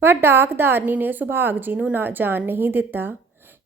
ਪਰ ਡਾਕਦਾਰਨੀ ਨੇ ਸੁਭਾਗ ਜੀ ਨੂੰ ਨਾ ਜਾਣ ਨਹੀਂ ਦਿੱਤਾ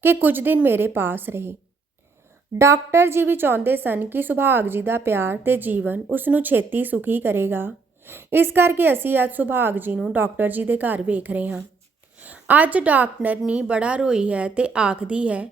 ਕਿ ਕੁਝ ਦਿਨ ਮੇਰੇ ਪਾਸ ਰਹੇ। ਡਾਕਟਰ ਜੀ ਵੀ ਚਾਹੁੰਦੇ ਸਨ ਕਿ ਸੁਭਾਗ ਜੀ ਦਾ ਪਿਆਰ ਤੇ ਜੀਵਨ ਉਸ ਨੂੰ ਛੇਤੀ ਸੁਖੀ ਕਰੇਗਾ। ਇਸ ਕਰਕੇ ਅਸੀਂ ਅੱਜ ਸੁਭਾਗ ਜੀ ਨੂੰ ਡਾਕਟਰ ਜੀ ਦੇ ਘਰ ਵੇਖ ਰਹੇ ਹਾਂ। ਅੱਜ ਡਾਕਟਰ ਨੀ ਬੜਾ ਰੋਈ ਹੈ ਤੇ ਆਖਦੀ ਹੈ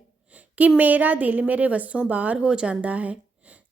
ਕਿ ਮੇਰਾ ਦਿਲ ਮੇਰੇ ਵੱਸੋਂ ਬਾਹਰ ਹੋ ਜਾਂਦਾ ਹੈ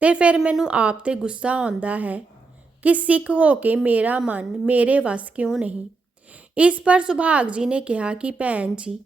ਤੇ ਫਿਰ ਮੈਨੂੰ ਆਪ ਤੇ ਗੁੱਸਾ ਆਉਂਦਾ ਹੈ ਕਿ ਸਿੱਖ ਹੋ ਕੇ ਮੇਰਾ ਮਨ ਮੇਰੇ ਵੱਸ ਕਿਉਂ ਨਹੀਂ? ਇਸ ਪਰ ਸੁਭਾਗ ਜੀ ਨੇ ਕਿਹਾ ਕਿ ਭੈਣ ਜੀ,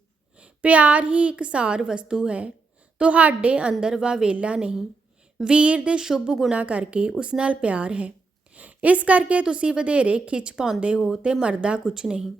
ਪਿਆਰ ਹੀ ਇੱਕ ਸਾਰ ਵਸਤੂ ਹੈ। ਤੁਹਾਡੇ ਅੰਦਰ ਵਾਵੇਲਾ ਨਹੀਂ। ਵੀਰ ਦੇ ਸ਼ੁਭ ਗੁਣਾ ਕਰਕੇ ਉਸ ਨਾਲ ਪਿਆਰ ਹੈ। ਇਸ ਕਰਕੇ ਤੁਸੀਂ ਵਧੇਰੇ ਖਿੱਚ ਪਾਉਂਦੇ ਹੋ ਤੇ ਮਰਦਾ ਕੁਛ ਨਹੀਂ।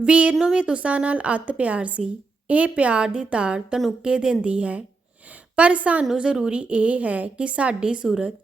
ਵੀਰ ਨੂੰ ਵੀ ਤੁਸਾਂ ਨਾਲ ਅਤ ਪਿਆਰ ਸੀ। ਇਹ ਪਿਆਰ ਦੀ ਤਾਰ ਤਨੁੱਕੇ ਦਿੰਦੀ ਹੈ। ਪਰ ਸਾਨੂੰ ਜ਼ਰੂਰੀ ਇਹ ਹੈ ਕਿ ਸਾਡੀ ਸੂਰਤ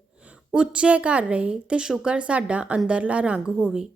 ਉੱਚੇ ਕਰ ਰਹੇ ਤੇ ਸ਼ੁਕਰ ਸਾਡਾ ਅੰਦਰਲਾ ਰੰਗ ਹੋਵੇ।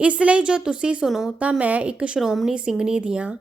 ਇਸ ਲਈ ਜੋ ਤੁਸੀਂ ਸੁਣੋ ਤਾਂ ਮੈਂ ਇੱਕ ਸ਼੍ਰੋਮਣੀ ਸਿੰਘਣੀ ਦੀਆਂ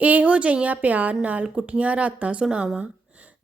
ਇਹੋ ਜਿਹੀਆਂ ਪਿਆਰ ਨਾਲ ਕੁੱਠੀਆਂ ਰਾਤਾਂ ਸੁਣਾਵਾਂ,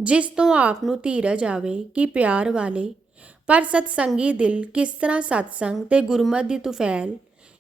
ਜਿਸ ਤੋਂ ਆਪ ਨੂੰ ਧੀਰਜ ਆਵੇ ਕਿ ਪਿਆਰ ਵਾਲੇ, ਪਰ ਸਤਸੰਗੀ ਦਿਲ ਕਿਸ ਤਰ੍ਹਾਂ ਸਤਸੰਗ ਤੇ ਗੁਰਮਤ ਦੀ ਤੁਫੈਲ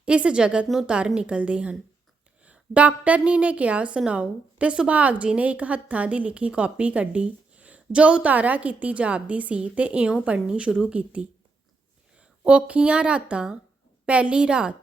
ਇਸ ਜਗਤ ਨੂੰ ਤਰ ਨਿਕਲਦੇ ਹਨ। ਡਾਕਟਰਨੀ ਨੇ ਕਿਹਾ, ਸੁਣਾਓ। ਤੇ ਸੁਭਾਗ ਜੀ ਨੇ ਇੱਕ ਹੱਥਾਂ ਦੀ ਲਿਖੀ ਕਾਪੀ ਕੱਢੀ, ਜੋ ਉਤਾਰਾ ਕੀਤੀ ਜਾਪਦੀ ਸੀ ਤੇ ਇਉਂ ਪੜ੍ਹਨੀ ਸ਼ੁਰੂ ਕੀਤੀ। ਔਖੀਆਂ ਰਾਤਾਂ, ਪਹਿਲੀ ਰਾਤ।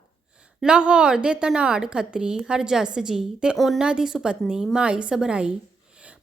ਲਾਹੌਰ ਦੇ ਤਨਾੜ ਖੱਤਰੀ ਹਰਜਸ ਜੀ ਤੇ ਉਹਨਾਂ ਦੀ ਸੁਪਤਨੀ ਮਾਈ ਸਬਰਾਈ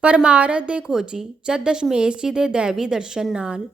ਪਰਮਾਰਥ ਦੇ ਖੋਜੀ ਜਦ ਦਸ਼ਮੇਸ਼ ਜੀ ਦੇ ਦੇਵੀ ਦਰਸ਼ਨ ਨਾਲ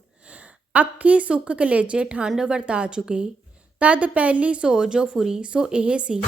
ਅੱਖੀ ਸੁੱਖ ਕਲੇਜੇ ਠੰਡ ਵਰਤਾ ਚੁਕੇ। ਤਦ ਪਹਿਲੀ ਸੋ ਜੋ ਫੁਰੀ, ਸੋ ਇਹ ਸੀ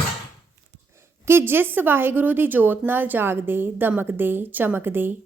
ਕਿ ਜਿਸ ਵਾਹਿਗੁਰੂ ਦੀ ਜੋਤ ਨਾਲ ਜਾਗਦੇ, ਦਮਕਦੇ, ਚਮਕਦੇ,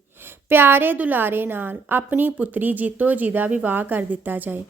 ਪਿਆਰੇ ਦੁਲਾਰੇ ਨਾਲ ਆਪਣੀ ਪੁੱਤਰੀ ਜੀਤੋ ਜੀ ਦਾ ਵਿਵਾਹ ਕਰ ਦਿੱਤਾ ਜਾਏ।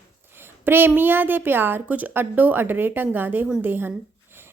ਪ੍ਰੇਮੀਆਂ ਦੇ ਪਿਆਰ ਕੁਝ ਅੱਡੋ ਅਡਰੇ ਢੰਗਾਂ ਦੇ ਹੁੰਦੇ ਹਨ।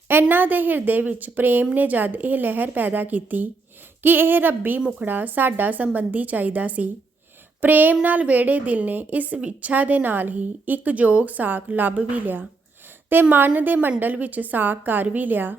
ਇਹਨਾਂ ਦੇ ਹਿਰਦੇ ਵਿੱਚ ਪ੍ਰੇਮ ਨੇ ਜਦ ਇਹ ਲਹਿਰ ਪੈਦਾ ਕੀਤੀ ਕਿ ਇਹ ਰੱਬੀ ਮੁਖੜਾ ਸਾਡਾ ਸੰਬੰਧੀ ਚਾਹੀਦਾ ਸੀ। ਪ੍ਰੇਮ ਨਾਲ ਵੇੜੇ ਦਿਲ ਨੇ ਇਸ ਇੱਛਾ ਦੇ ਨਾਲ ਹੀ ਇੱਕ ਜੋਗ ਸਾਖ ਲੱਭ ਵੀ ਲਿਆ ਤੇ ਮਨ ਦੇ ਮੰਡਲ ਵਿੱਚ ਸਾਖ ਕਰ ਵੀ ਲਿਆ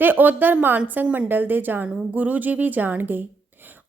ਤੇ ਉਧਰ ਮਾਨਸੰਗ ਮੰਡਲ ਦੇ ਜਾਣੂ ਗੁਰੂ ਜੀ ਵੀ ਜਾਣ ਗਏ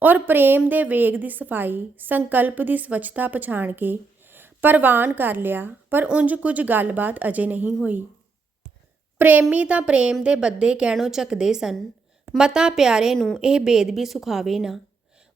ਔਰ ਪ੍ਰੇਮ ਦੇ ਵੇਗ ਦੀ ਸਫ਼ਾਈ, ਸੰਕਲਪ ਦੀ ਸਵੱਛਤਾ ਪਛਾਣ ਕੇ ਪਰਵਾਨ ਕਰ ਲਿਆ, ਪਰ ਉਂਝ ਕੁਝ ਗੱਲਬਾਤ ਅਜੇ ਨਹੀਂ ਹੋਈ। ਪ੍ਰੇਮੀ ਤਾਂ ਪ੍ਰੇਮ ਦੇ ਬੱਦੇ ਕਹਿਣੋ ਝਕਦੇ ਸਨ। ਮਤਾ ਪਿਆਰੇ ਨੂੰ ਇਹ ਬੇਦ ਵੀ ਸੁਖਾਵੇ ਨਾ।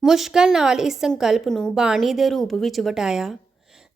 ਮੁਸ਼ਕਲ ਨਾਲ ਇਸ ਸੰਕਲਪ ਨੂੰ ਬਾਣੀ ਦੇ ਰੂਪ ਵਿੱਚ ਵਟਾਇਆ।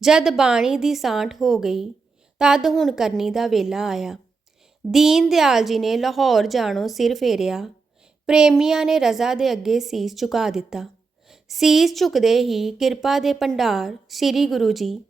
ਜਦ ਬਾਣੀ ਦੀ ਸਾਂਠ ਹੋ ਗਈ, ਤਦ ਹੁਣ ਕਰਨੀ ਦਾ ਵੇਲਾ ਆਇਆ। ਦੀਨ ਦਿਆਲ ਜੀ ਨੇ ਲਾਹੌਰ ਜਾਣੋ ਸਿਰ ਫੇਰਿਆ। ਪ੍ਰੇਮੀਆਂ ਨੇ ਰਜ਼ਾ ਦੇ ਅੱਗੇ ਸੀਸ ਝੁਕਾ ਦਿੱਤਾ। ਸੀਸ ਝੁਕਦੇ ਹੀ ਕਿਰਪਾ ਦੇ ਭੰਡਾਰ ਸ੍ਰੀ ਗੁਰੂ ਜੀ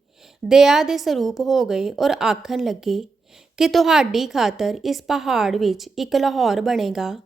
ਦਇਆ ਦੇ ਸਰੂਪ ਹੋ ਗਏ ਔਰ ਆਖਣ ਲੱਗੇ ਕਿ ਤੁਹਾਡੀ ਖਾਤਰ ਇਸ ਪਹਾੜ ਵਿੱਚ ਇੱਕ ਲਾਹੌਰ ਬਣੇਗਾ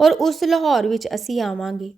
ਔਰ ਉਸ ਲਾਹੌਰ ਵਿੱਚ ਅਸੀਂ ਆਵਾਂਗੇ।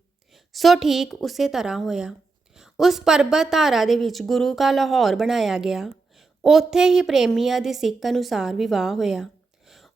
ਸੋ ਠੀਕ ਉਸੇ ਤਰ੍ਹਾਂ ਹੋਇਆ। ਉਸ ਪਰਬਤ ਧਾਰਾ ਦੇ ਵਿੱਚ ਗੁਰੂ ਕਾ ਲਾਹੌਰ ਬਣਾਇਆ ਗਿਆ। ਉੱਥੇ ਹੀ ਪ੍ਰੇਮੀਆਂ ਦੀ ਸਿੱਖ ਅਨੁਸਾਰ ਵਿਵਾਹ ਹੋਇਆ।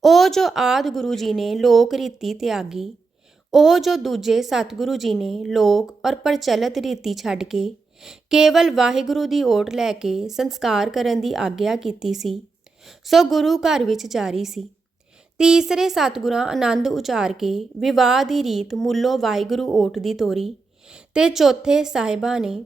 ਉਹ ਜੋ ਆਦ ਗੁਰੂ ਜੀ ਨੇ ਲੋਕ ਰੀਤੀ ਤਿਆਗੀ, ਉਹ ਜੋ ਦੂਜੇ ਸਤਿਗੁਰੂ ਜੀ ਨੇ ਲੋਕ ਔਰ ਪ੍ਰਚਲਿਤ ਰੀਤੀ ਛੱਡ ਕੇ ਕੇਵਲ ਵਾਹਿਗੁਰੂ ਦੀ ਓਟ ਲੈ ਕੇ ਸੰਸਕਾਰ ਕਰਨ ਦੀ ਆਗਿਆ ਕੀਤੀ ਸੀ ਸੋ ਗੁਰੂ ਘਰ ਵਿੱਚ ਜਾਰੀ ਸੀ। ਤੀਸਰੇ ਸਤਿਗੁਰਾਂ ਆਨੰਦ ਉਚਾਰ ਕੇ ਵਿਵਾਹ ਦੀ ਰੀਤ ਮੁੱਲੋਂ ਵਾਹਿਗੁਰੂ ਓਟ ਦੀ ਤੋਰੀ ਤੇ ਚੌਥੇ ਸਾਹਿਬਾਂ ਨੇ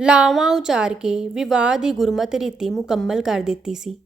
ਲਾਵਾਂ ਉਚਾਰ ਕੇ ਵਿਵਾਹ ਦੀ ਗੁਰਮਤ ਰੀਤੀ ਮੁਕੰਮਲ ਕਰ ਦਿੱਤੀ ਸੀ।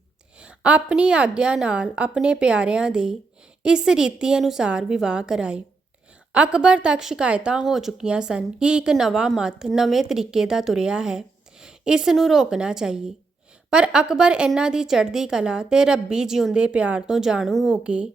ਆਪਣੀ ਆਗਿਆ ਨਾਲ ਆਪਣੇ ਪਿਆਰਿਆਂ ਦੇ ਇਸ ਰੀਤੀ ਅਨੁਸਾਰ ਵਿਵਾਹ ਕਰਾਏ। ਅਕਬਰ ਤੱਕ ਸ਼ਿਕਾਇਤਾਂ ਹੋ ਚੁੱਕੀਆਂ ਸਨ ਕਿ ਇੱਕ ਨਵਾਂ ਮਤ ਨਵੇਂ ਤਰੀਕੇ ਦਾ ਤੁਰਿਆ ਹੈ। ਇਸ ਨੂੰ ਰੋਕਣਾ ਚਾਹੀਏ। ਪਰ ਅਕਬਰ ਇਹਨਾਂ ਦੀ ਚੜ੍ਹਦੀ ਕਲਾ ਤੇ ਰੱਬੀ ਜਿਉਂਦੇ ਪਿਆਰ ਤੋਂ ਜਾਣੂ ਹੋ ਕੇ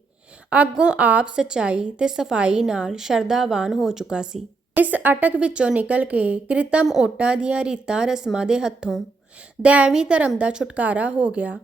ਅੱਗੋਂ ਆਪ ਸਚਾਈ ਤੇ ਸਫ਼ਾਈ ਨਾਲ ਸ਼ਰਧਾਵਾਨ ਹੋ ਚੁੱਕਾ ਸੀ। ਇਸ ਅਟਕ ਵਿੱਚੋਂ ਨਿਕਲ ਕੇ ਕ੍ਰਿਤਮ ਓਟਾਂ ਦੀਆਂ ਰੀਤਾਂ ਰਸਮਾਂ ਦੇ ਹੱਥੋਂ ਦੈਵੀ ਧਰਮ ਦਾ ਛੁਟਕਾਰਾ ਹੋ ਗਿਆ।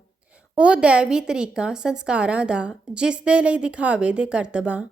ਉਹ ਦੈਵੀ ਤਰੀਕਾਂ ਸੰਸਕਾਰਾਂ ਦਾ, ਜਿਸ ਦੇ ਲਈ ਦਿਖਾਵੇ ਦੇ ਕਰਤਬਾਂ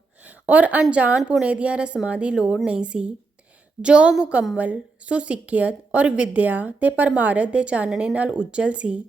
ਔਰ ਅਣਜਾਣ ਪੁਣੇ ਦੀਆਂ ਰਸਮਾਂ ਦੀ ਲੋੜ ਨਹੀਂ ਸੀ। ਜੋ ਮੁਕੰਮਲ, ਸੁਸਿੱਖਿਅਤ ਔਰ ਵਿੱਦਿਆ ਤੇ ਪਰਮਾਰਥ ਦੇ ਚਾਨਣੇ ਨਾਲ ਉੱਜਲ ਸੀ,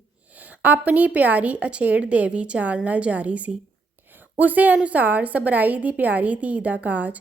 ਆਪਣੀ ਪਿਆਰੀ ਅਛੇੜ ਦੇਵੀ ਚਾਲ ਨਾਲ ਜਾਰੀ ਸੀ। ਉਸੇ ਅਨੁਸਾਰ ਸਬਰਾਈ ਦੀ ਪਿਆਰੀ ਧੀ ਦਾ ਕਾਜ,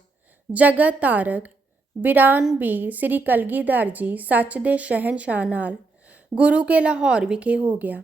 ਜਗਤ ਤਾਰਕ ਬਿਰਾਨ ਬੀਰ ਸ੍ਰੀ ਕਲਗੀਧਰ ਜੀ ਸੱਚ ਦੇ ਸ਼ਹਿਨशाह ਨਾਲ ਗੁਰੂ ਕੇ ਲਾਹੌਰ ਵਿਖੇ ਹੋ ਗਿਆ।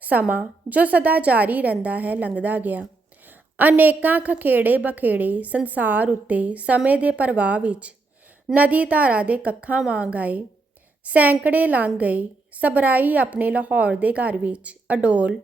ਸਮਾਂ ਜੋ ਸਦਾ ਜਾਰੀ ਰਹਿੰਦਾ ਹੈ ਲੰਘਦਾ ਗਿਆ। ਅਨੇਕਾਂ ਖਖੇੜੇ ਬਖੇੜੇ ਸੰਸਾਰ ਉੱਤੇ ਸਮੇਂ ਦੇ ਪ੍ਰਵਾਹ ਵਿੱਚ ਨਦੀ ਧਾਰਾ ਦੇ ਕੱਖਾਂ ਵਾਂਗ ਆਏ। ਸੈਂਕੜੇ ਲੰਘ ਗਏ। ਸਬਰਾਈ ਆਪਣੇ ਲਾਹੌਰ ਦੇ ਘਰ ਵਿੱਚ ਅਡੋਲ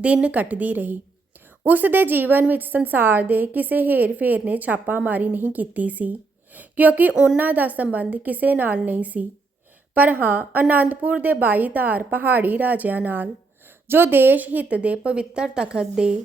ਦਿਨ ਕੱਟਦੀ ਰਹੀ। ਉਸ ਦੇ ਜੀਵਨ ਵਿੱਚ ਸੰਸਾਰ ਦੇ ਕਿਸੇ ਹੇਰ-ਫੇਰ ਨੇ ਛਾਪਾ ਮਾਰੀ ਨਹੀਂ ਕੀਤੀ ਸੀ, ਕਿਉਂਕਿ ਉਹਨਾਂ ਦਾ ਸੰਬੰਧ ਕਿਸੇ ਨਾਲ ਨਹੀਂ ਸੀ। ਪਰ ਹਾਂ ਆਨੰਦਪੁਰ ਦੇ ਬਾਈ ਧਾਰ ਪਹਾੜੀ ਰਾਜਿਆਂ ਨਾਲ, ਜੋ ਦੇਸ਼ ਹਿੱਤ ਦੇ ਪਵਿੱਤਰ ਤਖਤ ਦੇ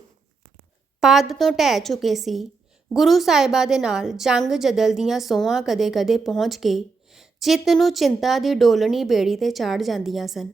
ਪਦ ਤੋਂ ਢਹਿ ਚੁੱਕੇ ਸੀ ਗੁਰੂ ਸਾਹਿਬਾ ਦੇ ਨਾਲ ਜੰਗ ਜਦਲ ਦੀਆਂ ਸੋਹਾਂ ਕਦੇ-ਕਦੇ ਪਹੁੰਚ ਕੇ ਚਿੱਤ ਨੂੰ ਚਿੰਤਾ ਦੀ ਡੋਲਣੀ ਬੇੜੀ ਤੇ ਚਾੜ ਜਾਂਦੀਆਂ ਸਨ।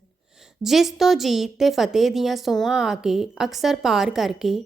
ਜਿਸ ਤੋਂ ਜੀਤ ਤੇ ਫਤਿਹ ਦੀਆਂ ਸੋਹਾਂ ਆ ਕੇ ਅਕਸਰ ਪਾਰ ਕਰਕੇ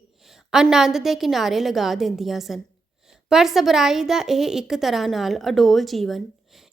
ਆਨੰਦ ਦੇ ਕਿਨਾਰੇ ਲਗਾ ਦਿੰਦੀਆਂ ਸਨ। ਪਰ ਸਬਰਾਈ ਦਾ ਇਹ ਇੱਕ ਤਰ੍ਹਾਂ ਨਾਲ ਅਡੋਲ ਜੀਵਨ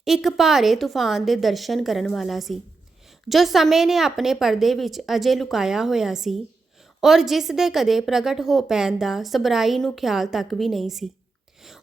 ਇੱਕ ਭਾਰੇ ਤੂਫਾਨ ਦੇ ਦਰਸ਼ਨ ਕਰਨ ਵਾਲਾ ਸੀ, ਜੋ ਸਮੇਂ ਨੇ ਆਪਣੇ ਪਰਦੇ ਵਿੱਚ ਅਜੇ ਲੁਕਾਇਆ ਹੋਇਆ ਸੀ। ਔਰ ਜਿਸ ਦੇ ਕਦੇ ਪ੍ਰਗਟ ਹੋ ਪੈਣ ਦਾ ਸਬਰਾਈ ਨੂੰ ਖਿਆਲ ਤੱਕ ਵੀ ਨਹੀਂ ਸੀ।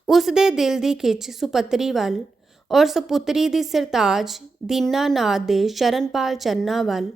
ਉਸ ਦੇ ਦਿਲ ਦੀ ਖਿੱਚ ਸੁਪਤਰੀ ਵੱਲ ਔਰ ਸੁਪੁੱਤਰੀ ਦੀ ਸਿਰਤਾਜ ਦੀਨਾਨਾਥ ਦੇ ਸ਼ਰਨਪਾਲ ਚਰਨਾਂ ਵੱਲ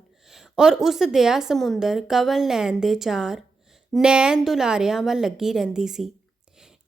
ਔਰ ਉਸ ਦਇਆ ਸਮੁੰਦਰ ਕਵਲ ਨੈਣ ਦੇ ਚਾਰ ਨੈਣ ਦੁਲਾਰਿਆਂ ਵੱਲ ਲੱਗੀ ਰਹਿੰਦੀ ਸੀ।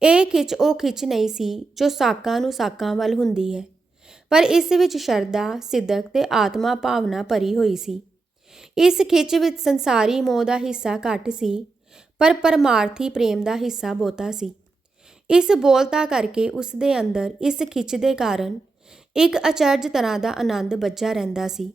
ਇਹ ਖਿੱਚ ਉਹ ਖਿੱਚ ਨਹੀਂ ਸੀ ਜੋ ਸਾਕਾਂ ਨੂੰ ਸਾਕਾਂ ਵੱਲ ਹੁੰਦੀ ਹੈ। ਪਰ ਇਸ ਵਿੱਚ ਸ਼ਰਧਾ ਸਿੱਧਕ ਤੇ ਆਤਮਾ ਭਾਵਨਾ ਭਰੀ ਹੋਈ ਸੀ। ਇਸ ਖਿੱਚ ਵਿੱਚ ਸੰਸਾਰੀ ਮੋਹ ਦਾ ਹਿੱਸਾ ਘੱਟ ਸੀ, ਪਰ ਪਰਮਾਰਥੀ ਪ੍ਰੇਮ ਦਾ ਹਿੱਸਾ ਬਹੁਤਾ ਸੀ। ਇਸ ਬੋਲਤਾ ਕਰਕੇ ਉਸ ਦੇ ਅੰਦਰ ਇਸ ਖਿੱਚ ਦੇ ਕਾਰਨ ਇੱਕ ਅਚਰਜ ਤਰ੍ਹਾਂ ਦਾ ਆਨੰਦ ਬੱਝਾ ਰਹਿੰਦਾ ਸੀ।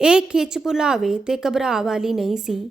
ਇਹ ਖਿੱਚ ਭੁਲਾਵੇ ਤੇ ਘਬਰਾ ਵਾਲੀ ਨਹੀਂ ਸੀ,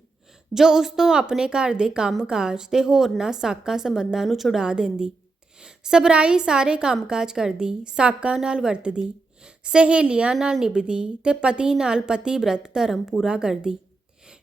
ਜੋ ਉਸ ਤੋਂ ਆਪਣੇ ਘਰ ਦੇ ਕੰਮਕਾਜ ਤੇ ਹੋਰਨਾਂ ਸਾਕਾਂ ਸੰਬੰਧਾਂ ਨੂੰ ਛੁਡਾ ਦਿੰਦੀ। ਸਬਰਾਈ ਸਾਰੇ ਕੰਮਕਾਜ ਕਰਦੀ, ਸਾਕਾਂ ਨਾਲ ਵਰਤਦੀ ਸਹੇਲੀਆਂ ਨਾਲ ਨਿਭਦੀ ਤੇ ਪਤੀ ਨਾਲ ਪਤੀ ਬ੍ਰਤ ਧਰਮ ਪੂਰਾ ਕਰਦੀ।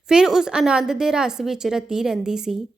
ਫਿਰ ਉਸ ਆਨੰਦ ਦੇ ਰਸ ਵਿੱਚ ਰਤੀ ਰਹਿੰਦੀ ਸੀ,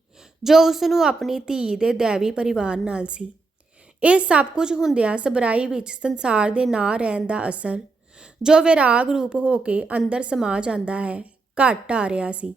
ਜੋ ਉਸ ਨੂੰ ਆਪਣੀ ਧੀ ਦੇ ਦੇਵੀ ਪਰਿਵਾਰ ਨਾਲ ਸੀ। ਇਹ ਸਭ ਕੁਝ ਹੁੰਦਿਆਂ ਸਬਰਾਈ ਵਿੱਚ ਸੰਸਾਰ ਦੇ ਨਾ ਰਹਿਣ ਦਾ ਅਸਰ, ਜੋ ਵਿਰਾਗ ਰੂਪ ਹੋ ਕੇ ਅੰਦਰ ਸਮਾ ਜਾਂਦਾ ਹੈ, ਘਟ ਆ ਰਿਹਾ ਸੀ।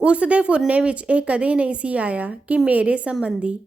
ਉਸ ਦੇ ਫੁਰਨੇ ਵਿੱਚ ਇਹ ਕਦੇ ਨਹੀਂ ਸੀ ਆਇਆ ਕਿ ਮੇਰੇ ਸੰਬੰਧੀ,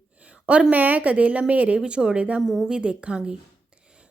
ਔਰ ਮੈਂ ਕਦੇ ਲਮੇਰੇ ਵਿਛੋੜੇ ਦਾ ਮੂੰਹ ਵੀ ਦੇਖਾਂਗੀ।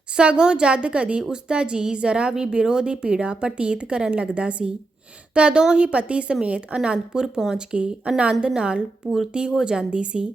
ਸਗੋਂ ਜਦ ਕਦੀ ਉਸ ਦਾ ਜੀ ਜ਼ਰਾ ਵੀ ਬਿਰੋ ਦੀ ਪੀੜਾ ਪ੍ਰਤੀਤ ਕਰਨ ਲੱਗਦਾ ਸੀ, ਤਦੋਂ ਹੀ ਪਤੀ ਸਮੇਤ ਆਨੰਦਪੁਰ ਪਹੁੰਚ ਕੇ ਆਨੰਦ ਨਾਲ ਪੂਰਤੀ ਹੋ ਜਾਂਦੀ ਸੀ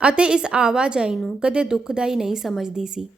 ਅਤੇ ਇਸ ਆਵਾਜਾਈ ਨੂੰ ਕਦੇ ਦੁੱਖਦਾਈ ਨਹੀਂ ਸਮਝਦੀ ਸੀ।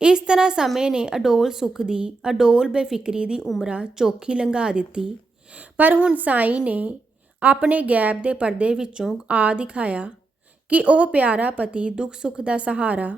ਇਸ ਤਰ੍ਹਾਂ ਸਮੇਂ ਨੇ ਅਡੋਲ ਸੁਖ ਦੀ, ਅਡੋਲ ਬੇਫਿਕਰੀ ਦੀ ਉਮਰਾਂ ਚੋਖੀ ਲੰਘਾ ਦਿੱਤੀ, ਪਰ ਹੁਣ ਸਾਈਂ ਨੇ ਆਪਣੇ ਗੈਬ ਦੇ ਪਰਦੇ ਵਿੱਚੋਂ ਆ ਦਿਖਾਇਆ ਕਿ ਉਹ ਪਿਆਰਾ ਪਤੀ ਦੁੱਖ ਸੁੱਖ ਦਾ ਸਹਾਰਾ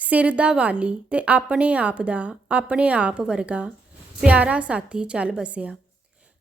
ਸਿਰ ਦਾ ਵਾਲੀ ਤੇ ਆਪਣੇ ਆਪ ਦਾ, ਆਪਣੇ ਆਪ ਵਰਗਾ ਪਿਆਰਾ ਸਾਥੀ ਚੱਲ ਬਸਿਆ।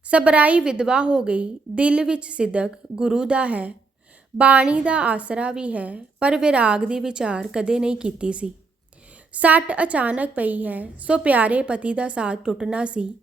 ਸਬਰਾਈ ਵਿਧਵਾ ਹੋ ਗਈ, ਦਿਲ ਵਿੱਚ ਸਿਦਕ ਗੁਰੂ ਦਾ ਹੈ। ਬਾਣੀ ਦਾ ਆਸਰਾ ਵੀ ਹੈ, ਪਰ ਵਿਰਾਗ ਦੀ ਵਿਚਾਰ ਕਦੇ ਨਹੀਂ ਕੀਤੀ ਸੀ। ਸੱਟ ਅਚਾਨਕ ਪਈ ਹੈ, ਸੋ ਪਿਆਰੇ ਪਤੀ ਦਾ ਸਾਥ ਟੁੱਟਣਾ ਸੀ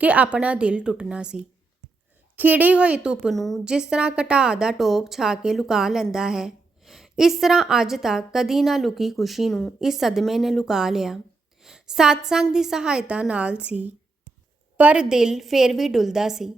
ਕਿ ਆਪਣਾ ਦਿਲ ਟੁੱਟਣਾ ਸੀ। ਖਿੜੀ ਹੋਈ ਧੁੱਪ ਨੂੰ ਜਿਸ ਤਰ੍ਹਾਂ ਘਟਾ ਦਾ ਟੋਪ ਛਾ ਕੇ ਲੁਕਾ ਲੈਂਦਾ ਹੈ ਇਸ ਤਰ੍ਹਾਂ ਅੱਜ ਤੱਕ ਕਦੀ ਨਾ ਲੁਕੀ ਖੁਸ਼ੀ ਨੂੰ ਇਸ ਸਦਮੇ ਨੇ ਲੁਕਾ ਲਿਆ। ਸਤਸੰਗ ਦੀ ਸਹਾਇਤਾ ਨਾਲ ਸੀ। ਪਰ ਦਿਲ ਫੇਰ ਵੀ ਡੁੱਲਦਾ ਸੀ।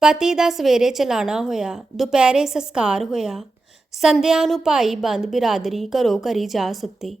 ਪਤੀ ਦਾ ਸਵੇਰੇ ਚਲਾਣਾ ਹੋਇਆ, ਦੁਪਹਿਰੇ ਸੰਸਕਾਰ ਹੋਇਆ। ਸੰਧਿਆ ਨੂੰ ਭਾਈ ਬੰਦ ਬਿਰਾਦਰੀ ਘਰੋਂ ਘਰੀ ਜਾ ਸੁੱਤੇ।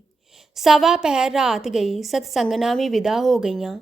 ਸਵਾ ਪਹਿਰ ਰਾਤ ਗਈ ਸਤਸੰਗਣਾ ਵੀ ਵਿਦਾ ਹੋ ਗਈਆਂ।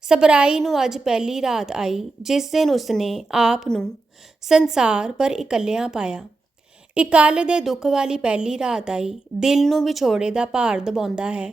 ਸਬਰਾਈ ਨੂੰ ਅੱਜ ਪਹਿਲੀ ਰਾਤ ਆਈ, ਜਿਸ ਦਿਨ ਉਸਨੇ ਆਪ ਨੂੰ ਸੰਸਾਰ ਪਰ ਇਕੱਲਿਆਂ ਪਾਇਆ। ਇਕੱਲ ਦੇ ਦੁੱਖ ਵਾਲੀ ਪਹਿਲੀ ਰਾਤ ਆਈ। ਦਿਲ ਨੂੰ ਵਿਛੋੜੇ ਦਾ ਭਾਰ ਦਬਾਉਂਦਾ ਹੈ।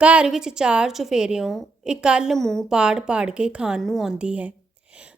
ਘਰ ਵਿੱਚ ਚਾਰ ਚੁਫੇਰਿਓਂ ਇਕੱਲ ਮੂੰਹ ਪਾੜ ਪਾੜ ਕੇ ਖਾਣ ਨੂੰ ਆਉਂਦੀ ਹੈ।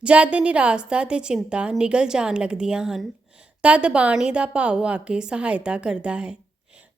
ਜਦ ਨਿਰਾਸਤਾ ਤੇ ਚਿੰਤਾ ਨਿਗਲ ਜਾਣ ਲੱਗਦੀਆਂ ਹਨ, ਤਦ ਬਾਣੀ ਦਾ ਭਾਵ ਆ ਕੇ ਸਹਾਇਤਾ ਕਰਦਾ ਹੈ।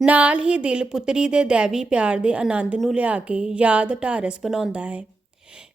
ਨਾਲ ਹੀ ਦਿਲ ਪੁੱਤਰੀ ਦੇ ਦੇਵੀ ਪਿਆਰ ਦੇ ਆਨੰਦ ਨੂੰ ਲਿਆ ਕੇ ਯਾਦ ਢਾਰਸ ਬਣਾਉਂਦਾ ਹੈ।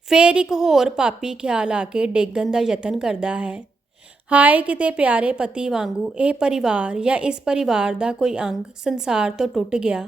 ਫੇਰ ਇੱਕ ਹੋਰ ਪਾਪੀ ਖਿਆਲ ਆ ਕੇ ਡੇਗਣ ਦਾ ਯਤਨ ਕਰਦਾ ਹੈ। ਹਾਏ ਕਿਤੇ ਪਿਆਰੇ ਪਤੀ ਵਾਂਗੂ ਇਹ ਪਰਿਵਾਰ ਜਾਂ ਇਸ ਪਰਿਵਾਰ ਦਾ ਕੋਈ ਅੰਗ ਸੰਸਾਰ ਤੋਂ ਟੁੱਟ ਗਿਆ,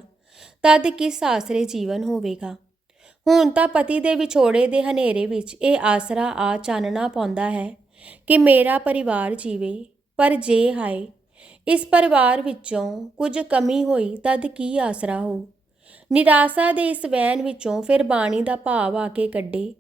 ਤਦ ਕਿਸ ਆਸਰੇ ਜੀਵਨ ਹੋਵੇਗਾ? ਹੁਣ ਤਾਂ ਪਤੀ ਦੇ ਵਿਛੋੜੇ ਦੇ ਹਨੇਰੇ ਵਿੱਚ ਇਹ ਆਸਰਾ ਆ ਚਾਨਣਾ ਪਾਉਂਦਾ ਹੈ ਕਿ ਮੇਰਾ ਪਰਿਵਾਰ ਜੀਵੇ, ਪਰ ਜੇ ਹਾਏ, ਇਸ ਪਰਿਵਾਰ ਵਿੱਚੋਂ ਕੁਝ ਕਮੀ ਹੋਈ ਤਦ ਕੀ ਆਸਰਾ ਹੋ ਨਿਰਾਸ਼ਾ ਦੇ ਇਸ ਵੈਨ ਵਿੱਚੋਂ ਫਿਰ ਬਾਣੀ ਦਾ ਭਾਵ ਆ ਕੇ ਕੱਢੇ,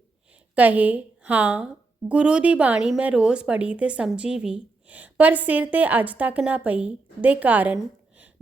ਕਹੇ, ਹਾਂ ਗੁਰੂ ਦੀ ਬਾਣੀ ਮੈਂ ਰੋਜ਼ ਪੜ੍ਹੀ ਤੇ ਸਮਝੀ ਵੀ, ਪਰ ਸਿਰ ਤੇ ਅੱਜ ਤੱਕ ਨਾ ਪਈ, ਦੇ ਕਾਰਨ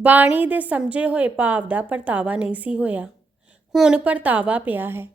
ਬਾਣੀ ਦੇ ਸਮਝੇ ਹੋਏ ਭਾਵ ਦਾ ਪਰਤਾਵਾ ਨਹੀਂ ਸੀ ਹੋਇਆ। ਹੁਣ ਪਰਤਾਵਾ ਪਿਆ ਹੈ।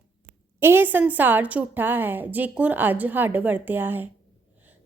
ਇਹ ਸੰਸਾਰ ਝੂਠਾ ਹੈ, ਜਿਕੁਰ ਅੱਜ ਹੱਡ ਵਰਤਿਆ ਹੈ।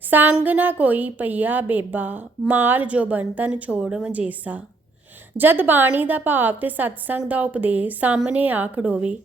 ਸੰਗ ਨਾ ਕੋਈ ਪਈਆ ਬੇਬਾ, ਮਾਲ ਜੋ ਬੰਤਨ ਛੋੜ ਵੰਜੇਸਾ। ਜਦ ਬਾਣੀ ਦਾ ਭਾਵ ਤੇ ਸਤਸੰਗ ਦਾ ਉਪਦੇਸ਼ ਸਾਹਮਣੇ ਆ ਖੜੋਵੇ,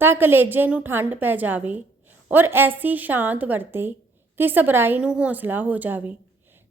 ਤਾਂ ਕਲੇਜੇ ਨੂੰ ਠੰਡ ਪੈ ਜਾਵੇ ਔਰ ਐਸੀ ਸ਼ਾਂਤ ਵਰਤੇ ਕਿ ਸਬਰਾਈ ਨੂੰ ਹੌਸਲਾ ਹੋ ਜਾਵੇ।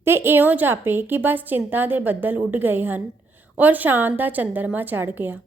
ਤੇ ਇਉਂ ਜਾਪੇ ਕਿ ਬਸ ਚਿੰਤਾ ਦੇ ਬੱਦਲ ਉੱਡ ਗਏ ਹਨ ਔਰ ਸ਼ਾਨ ਦਾ ਚੰਦਰਮਾ ਚੜ ਗਿਆ।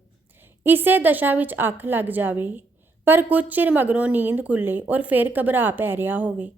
ਇਸੇ ਦਸ਼ਾ ਵਿੱਚ ਅੱਖ ਲੱਗ ਜਾਵੇ, ਪਰ ਕੁਝ ਚਿਰ ਮਗਰੋਂ ਨੀਂਦ ਖੁੱਲੇ ਔਰ ਫਿਰ ਘਬਰਾ ਪੈ ਰਿਹਾ ਹੋਵੇ।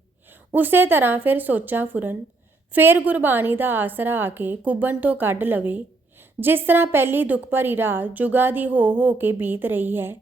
ਉਸੇ ਤਰ੍ਹਾਂ ਫਿਰ ਸੋਚਾਂ ਫੁਰਨ, ਫਿਰ ਗੁਰਬਾਣੀ ਦਾ ਆਸਰਾ ਆ ਕੇ ਕੁੱਬਨ ਤੋਂ ਕੱਢ ਲਵੇ, ਜਿਸ ਤਰ੍ਹਾਂ ਪਹਿਲੀ ਦੁੱਖ ਭਰੀ ਰਾਤ ਜੁਗਾ ਦੀ ਹੋ ਹੋ ਕੇ ਬੀਤ ਰਹੀ ਹੈ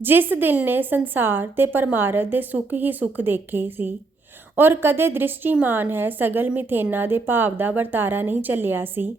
ਜਿਸ ਦਿਲ ਨੇ ਸੰਸਾਰ ਤੇ ਪਰਮਾਰਥ ਦੇ ਸੁੱਖ ਹੀ ਸੁੱਖ ਦੇਖੇ ਸੀ, ਔਰ ਕਦੇ ਦ੍ਰਿਸ਼ਟੀਮਾਨ ਹੈ ਸਗਲ ਮਿਥੇਨਾ ਦੇ ਭਾਵ ਦਾ ਵਰਤਾਰਾ ਨਹੀਂ ਚੱਲਿਆ ਸੀ,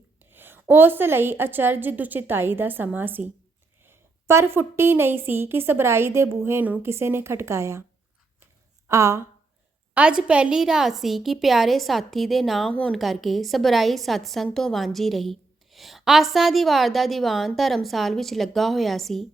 ਉਸ ਲਈ ਅਚਰਜ ਦੁਚਿਤਾਈ ਦਾ ਸਮਾਂ ਸੀ। ਪਰ ਫੁੱਟੀ ਨਹੀਂ ਸੀ ਕਿ ਸਬਰਾਈ ਦੇ ਬੂਹੇ ਨੂੰ ਕਿਸੇ ਨੇ ਖਟਕਾਇਆ। ਆ, ਅੱਜ ਪਹਿਲੀ ਰਾਤ ਸੀ ਕਿ ਪਿਆਰੇ ਸਾਥੀ ਦੇ ਨਾ ਹੋਣ ਕਰਕੇ ਸਬਰਾਈ ਸਤਸੰਗ ਤੋਂ ਵਾਂਝੀ ਰਹੀ। ਆਸਾ ਦੀ ਵਾਰ ਦਾ ਦੀਵਾਨ ਧਰਮਸਾਲ ਵਿੱਚ ਲੱਗਾ ਹੋਇਆ ਸੀ।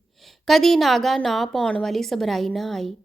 ਕਦੀ ਨਾਗਾ ਨਾ ਪਾਉਣ ਵਾਲੀ ਸਬਰਾਈ ਨਾ ਆਈ।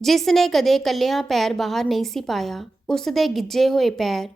ਜਿਸ ਨੇ ਕਦੇ ਕੱਲਿਆਂ ਪੈਰ ਬਾਹਰ ਨਹੀਂ ਸੀ ਪਾਇਆ ਉਸ ਦੇ ਗਿੱਜੇ ਹੋਏ ਪੈਰ,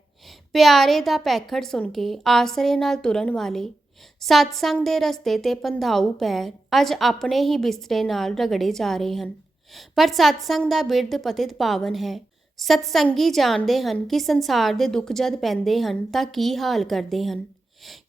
ਪਿਆਰੇ ਦਾ ਪੈਖੜ ਸੁਣ ਕੇ ਆਸਰੇ ਨਾਲ ਤੁਰਨ ਵਾਲੇ, ਸਤਸੰਗ ਦੇ ਰਸਤੇ ਤੇ ਪੰਧਾਊ ਪੈਰ ਅੱਜ ਆਪਣੇ ਹੀ ਬਿਸਤਰੇ ਨਾਲ ਰਗੜੇ ਜਾ ਰਹੇ ਹਨ। ਪਰ ਸਤਸੰਗ ਦਾ ਬਿਰਧ ਪਤਿਤ ਪਾਵਨ ਹੈ। ਸਤਸੰਗੀ ਜਾਣਦੇ ਹਨ ਕਿ ਸੰਸਾਰ ਦੇ ਦੁੱਖ ਜਦ ਪੈਂਦੇ ਹਨ ਤਾਂ ਕੀ ਹਾਲ ਕਰਦੇ ਹਨ।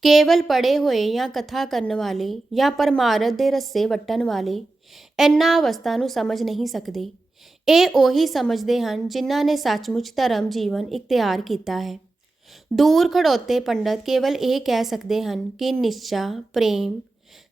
ਕੇਵਲ ਪੜੇ ਹੋਏ ਜਾਂ ਕਥਾ ਕਰਨ ਵਾਲੇ ਜਾਂ ਪਰਮਾਰਥ ਦੇ ਰਸਤੇ ਵਟਣ ਵਾਲੇ ਇਹਨਾਂ ਅਵਸਥਾ ਨੂੰ ਸਮਝ ਨਹੀਂ ਸਕਦੇ। ਇਹ ਉਹੀ ਸਮਝਦੇ ਹਨ ਜਿਨ੍ਹਾਂ ਨੇ ਸੱਚਮੁੱਚ ਧਰਮ ਜੀਵਨ ਇਖਤਿਆਰ ਕੀਤਾ ਹੈ। ਦੂਰ ਖੜੋਤੇ ਪੰਡਤ ਕੇਵਲ ਇਹ ਕਹਿ ਸਕਦੇ ਹਨ ਕਿ ਨਿਸ਼ਚਾ, ਪ੍ਰੇਮ,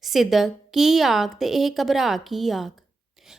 ਸਿਦਕ ਕੀ ਆਖ ਤੇ ਇਹ ਘਬਰਾ ਕੀ ਆਖ।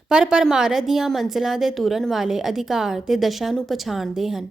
ਪਰ ਪਰਮਾਰਥ ਦੀਆਂ ਮੰਜ਼ਲਾਂ ਦੇ ਤੁਰਨ ਵਾਲੇ ਅਧਿਕਾਰ ਤੇ ਦਸ਼ਾ ਨੂੰ ਪਛਾਣਦੇ ਹਨ।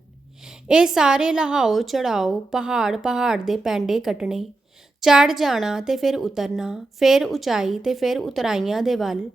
ਇਹ ਸਾਰੇ ਲਹਾਓ ਚੜਾਓ ਪਹਾੜ ਪਹਾੜ ਦੇ ਪੈਂਡੇ ਕੱਟਣੇ। ਚੜ ਜਾਣਾ ਤੇ ਫਿਰ ਉਤਰਨਾ, ਫਿਰ ਉਚਾਈ ਤੇ ਫਿਰ ਉਤਰਾਈਆਂ ਦੇ ਵੱਲ,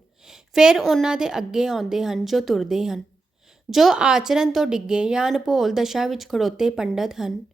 ਫਿਰ ਉਹਨਾਂ ਦੇ ਅੱਗੇ ਆਉਂਦੇ ਹਨ ਜੋ ਤੁਰਦੇ ਹਨ। ਜੋ ਆਚਰਨ ਤੋਂ ਡਿੱਗੇ ਜਾਂ ਅਨਭੋਲ ਦਸ਼ਾ ਵਿੱਚ ਖੜੋਤੇ ਪੰਡਤ ਹਨ,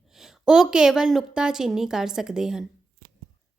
ਉਹ ਕੇਵਲ ਨੁਕਤਾਚੀਨੀ ਕਰ ਸਕਦੇ ਹਨ।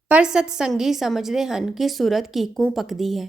ਪਰ ਸਤਸੰਗੀ ਸਮਝਦੇ ਹਨ ਕਿ ਸੂਰਤ ਕੀਕੂ ਪਕਦੀ ਹੈ।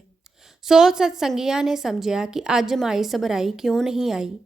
ਸੋ ਸਤਸੰਗੀਆਂ ਨੇ ਸਮਝਿਆ ਕਿ ਅੱਜ ਮਾਈ ਸਬਰਾਈ ਕਿਉਂ ਨਹੀਂ ਆਈ?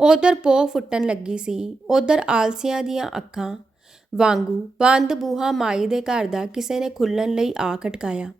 ਉਧਰ ਪੋਹ ਫੁੱਟਣ ਲੱਗੀ ਸੀ, ਉਧਰ ਆਲਸੀਆਂ ਦੀਆਂ ਅੱਖਾਂ ਵਾਂਗੂ ਬੰਦ ਬੂਹਾ ਮਾਈ ਦੇ ਘਰ ਦਾ ਕਿਸੇ ਨੇ ਖੁੱਲਣ ਲਈ ਆ ਖਟਕਾਇਆ।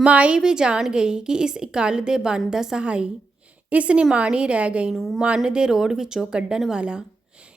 ਮਾਈ ਵੀ ਜਾਣ ਗਈ ਕਿ ਇਸ ਇਕੱਲ ਦੇ ਬੰਨ ਦਾ ਸਹਾਈ, ਇਸ ਨਿਮਾਣੀ ਰਹਿ ਗਈ ਨੂੰ ਮਨ ਦੇ ਰੋੜ ਵਿੱਚੋਂ ਕੱਢਣ ਵਾਲਾ,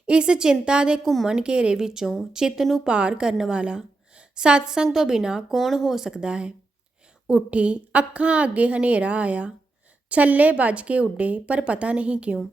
ਇਸ ਚਿੰਤਾ ਦੇ ਘੁੰਮਣ ਘੇਰੇ ਵਿੱਚੋਂ ਚਿੱਤ ਨੂੰ ਪਾਰ ਕਰਨ ਵਾਲਾ, ਸਤਸੰਗ ਤੋਂ ਬਿਨਾ ਕੌਣ ਹੋ ਸਕਦਾ ਹੈ? ਉੱਠੀ, ਅੱਖਾਂ ਅੱਗੇ ਹਨੇਰਾ ਆਇਆ, ਛੱਲੇ ਵੱਜ ਕੇ ਉੱਡੇ, ਪਰ ਪਤਾ ਨਹੀਂ ਕਿਉਂ।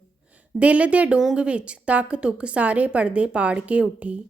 ਦਿਲ ਦੇ ਡੂੰਗ ਵਿੱਚ ਤੱਕ ਤੁਕ ਸਾਰੇ ਪਰਦੇ ਪਾੜ ਕੇ ਉੱਠੀ।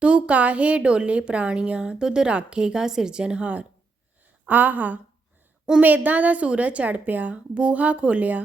ਤੂੰ ਕਾਹੇ ਡੋਲੇ ਪ੍ਰਾਣੀਆਂ, ਤੁਧ ਰਾਖੇਗਾ ਸਿਰਜਣਹਾਰ ਆਹਾ, ਉਮੀਦਾਂ ਦਾ ਸੂਰਜ ਚੜ ਪਿਆ, ਬੂਹਾ ਖੋਲਿਆ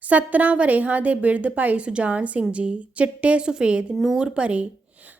ਸਤਰਾਂ ਵਰੇਹਾਂ ਦੇ ਬਿਰਧ ਭਾਈ ਸੁਜਾਨ ਸਿੰਘ ਜੀ, ਚਿੱਟੇ ਸਫੇਦ ਨੂਰ ਭਰੇ,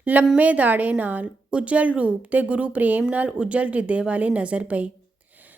ਲੰਮੇ ਦਾੜੇ ਨਾਲ ਉਜਲ ਰੂਪ ਤੇ ਗੁਰੂ ਪ੍ਰੇਮ ਨਾਲ ਉਜਲ ਹਿਰਦੇ ਵਾਲੇ ਨਜ਼ਰ ਪਏ।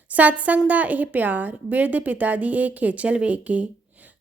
ਸਤਸੰਗ ਦਾ ਇਹ ਪਿਆਰ ਬਿਰਧ ਪਿਤਾ ਦੀ ਇਹ ਖੇਚਲ ਵੇਖ ਕੇ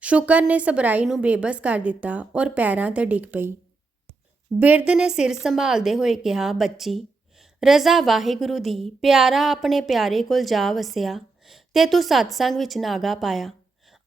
ਸ਼ੁਕਰ ਨੇ ਸਬਰਾਈ ਨੂੰ ਬੇਬਸ ਕਰ ਦਿੱਤਾ ਔਰ ਪੈਰਾਂ ਤੇ ਡਿੱਗ ਪਈ। ਬਿਰਧ ਨੇ ਸਿਰ ਸੰਭਾਲਦੇ ਹੋਏ ਕਿਹਾ, ਬੱਚੀ, ਰਜ਼ਾ ਵਾਹਿਗੁਰੂ ਦੀ ਪਿਆਰਾ ਆਪਣੇ ਪਿਆਰੇ ਕੋਲ ਜਾ ਵਸਿਆ ਤੇ ਤੂੰ ਸਤਸੰਗ ਵਿੱਚ ਨਾਗਾ ਪਾਇਆ।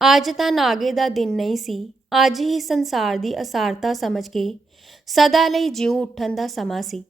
ਅੱਜ ਤਾਂ ਨਾਗੇ ਦਾ ਦਿਨ ਨਹੀਂ ਸੀ, ਅੱਜ ਹੀ ਸੰਸਾਰ ਦੀ ਅਸਾਰਤਾ ਸਮਝ ਕੇ ਸਦਾ ਲਈ ਜਿਉ ਉੱਠਣ ਦਾ ਸਮਾਂ ਸੀ।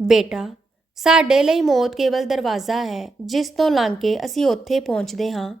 ਬੇਟਾ, ਸਾਡੇ ਲਈ ਮੌਤ ਕੇਵਲ ਦਰਵਾਜ਼ਾ ਹੈ, ਜਿਸ ਤੋਂ ਲੰਘ ਕੇ ਅਸੀਂ ਉੱਥੇ ਪਹੁੰਚਦੇ ਹਾਂ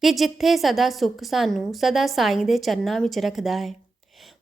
ਕਿ ਜਿੱਥੇ ਸਦਾ ਸੁੱਖ ਸਾਨੂੰ ਸਦਾ ਸਾਈਂ ਦੇ ਚਰਨਾਂ ਵਿੱਚ ਰੱਖਦਾ ਹੈ।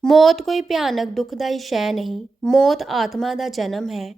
ਮੌਤ ਕੋਈ ਭਿਆਨਕ ਦੁਖਦਾਈ ਸ਼ੈ ਨਹੀਂ, ਮੌਤ ਆਤਮਾ ਦਾ ਜਨਮ ਹੈ।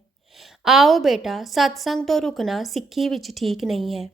ਆਓ ਬੇਟਾ, ਸਤਸੰਗ ਤੋਂ ਰੁਕਣਾ ਸਿੱਖੀ ਵਿੱਚ ਠੀਕ ਨਹੀਂ ਹੈ।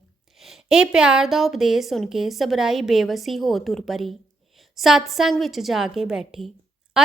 ਇਹ ਪਿਆਰ ਦਾ ਉਪਦੇਸ਼ ਸੁਣ ਕੇ ਸਬਰਾਈ ਬੇਵਸੀ ਹੋ ਤੁਰ ਪਰੀ। ਸਤਸੰਗ ਵਿੱਚ ਜਾ ਕੇ ਬੈਠੀ।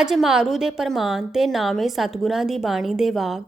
ਅੱਜ ਮਾਰੂ ਦੇ ਪਰਮਾਨ ਤੇ ਨਾਵੇਂ ਸਤਗੁਰਾਂ ਦੀ ਬਾਣੀ ਦੇ ਵਾਗ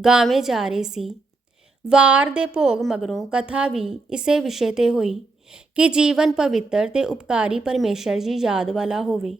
ਗਾਵੇਂ ਜਾ ਰਹੇ ਸੀ। ਵਾਰ ਦੇ ਭੋਗ ਮਗਰੋਂ ਕਥਾ ਵੀ ਇਸੇ ਵਿਸ਼ੇ ਤੇ ਹੋਈ। ਕਿ ਜੀਵਨ ਪਵਿੱਤਰ ਤੇ ਉਪਕਾਰੀ ਪਰਮੇਸ਼ਰ ਜੀ ਯਾਦ ਵਾਲਾ ਹੋਵੇ।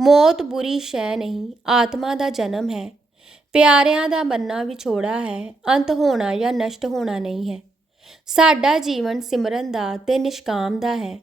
ਮੌਤ ਬੁਰੀ ਸ਼ੈ ਨਹੀਂ, ਆਤਮਾ ਦਾ ਜਨਮ ਹੈ। ਪਿਆਰਿਆਂ ਦਾ ਬੰਨਾ ਵਿਛੋੜਾ ਹੈ, ਅੰਤ ਹੋਣਾ ਜਾਂ ਨਸ਼ਟ ਹੋਣਾ ਨਹੀਂ ਹੈ। ਸਾਡਾ ਜੀਵਨ ਸਿਮਰਨ ਦਾ ਤੇ ਨਿਸ਼ਕਾਮ ਦਾ ਹੈ।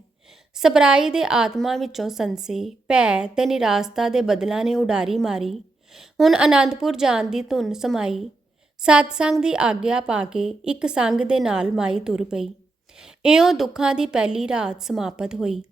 ਸਪਰਾਈ ਦੇ ਆਤਮਾ ਵਿੱਚੋਂ ਸੰਸੇ, ਭੈ ਤੇ ਨਿਰਾਸਤਾ ਦੇ ਬਦਲਾਂ ਨੇ ਉਡਾਰੀ ਮਾਰੀ। ਹੁਣ ਆਨੰਦਪੁਰ ਜਾਣ ਦੀ ਧੁਨ ਸਮਾਈ। ਸਤਸੰਗ ਦੀ ਆਗਿਆ ਪਾ ਕੇ ਇੱਕ ਸੰਗ ਦੇ ਨਾਲ ਮਾਈ ਤੁਰ ਪਈ। ਇਉਂ ਦੁੱਖਾਂ ਦੀ ਪਹਿਲੀ ਰਾਤ ਸਮਾਪਤ ਹੋਈ।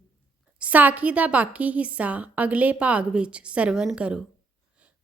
ਸਾਖੀ ਦਾ ਬਾਕੀ ਹਿੱਸਾ ਅਗਲੇ ਭਾਗ ਵਿੱਚ ਸਰਵਨ ਕਰੋ।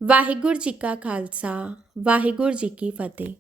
ਵਾਹਿਗੁਰੂ ਜੀ ਕਾ ਖਾਲਸਾ, ਵਾਹਿਗੁਰੂ ਜੀ ਕੀ ਫਤਿਹ।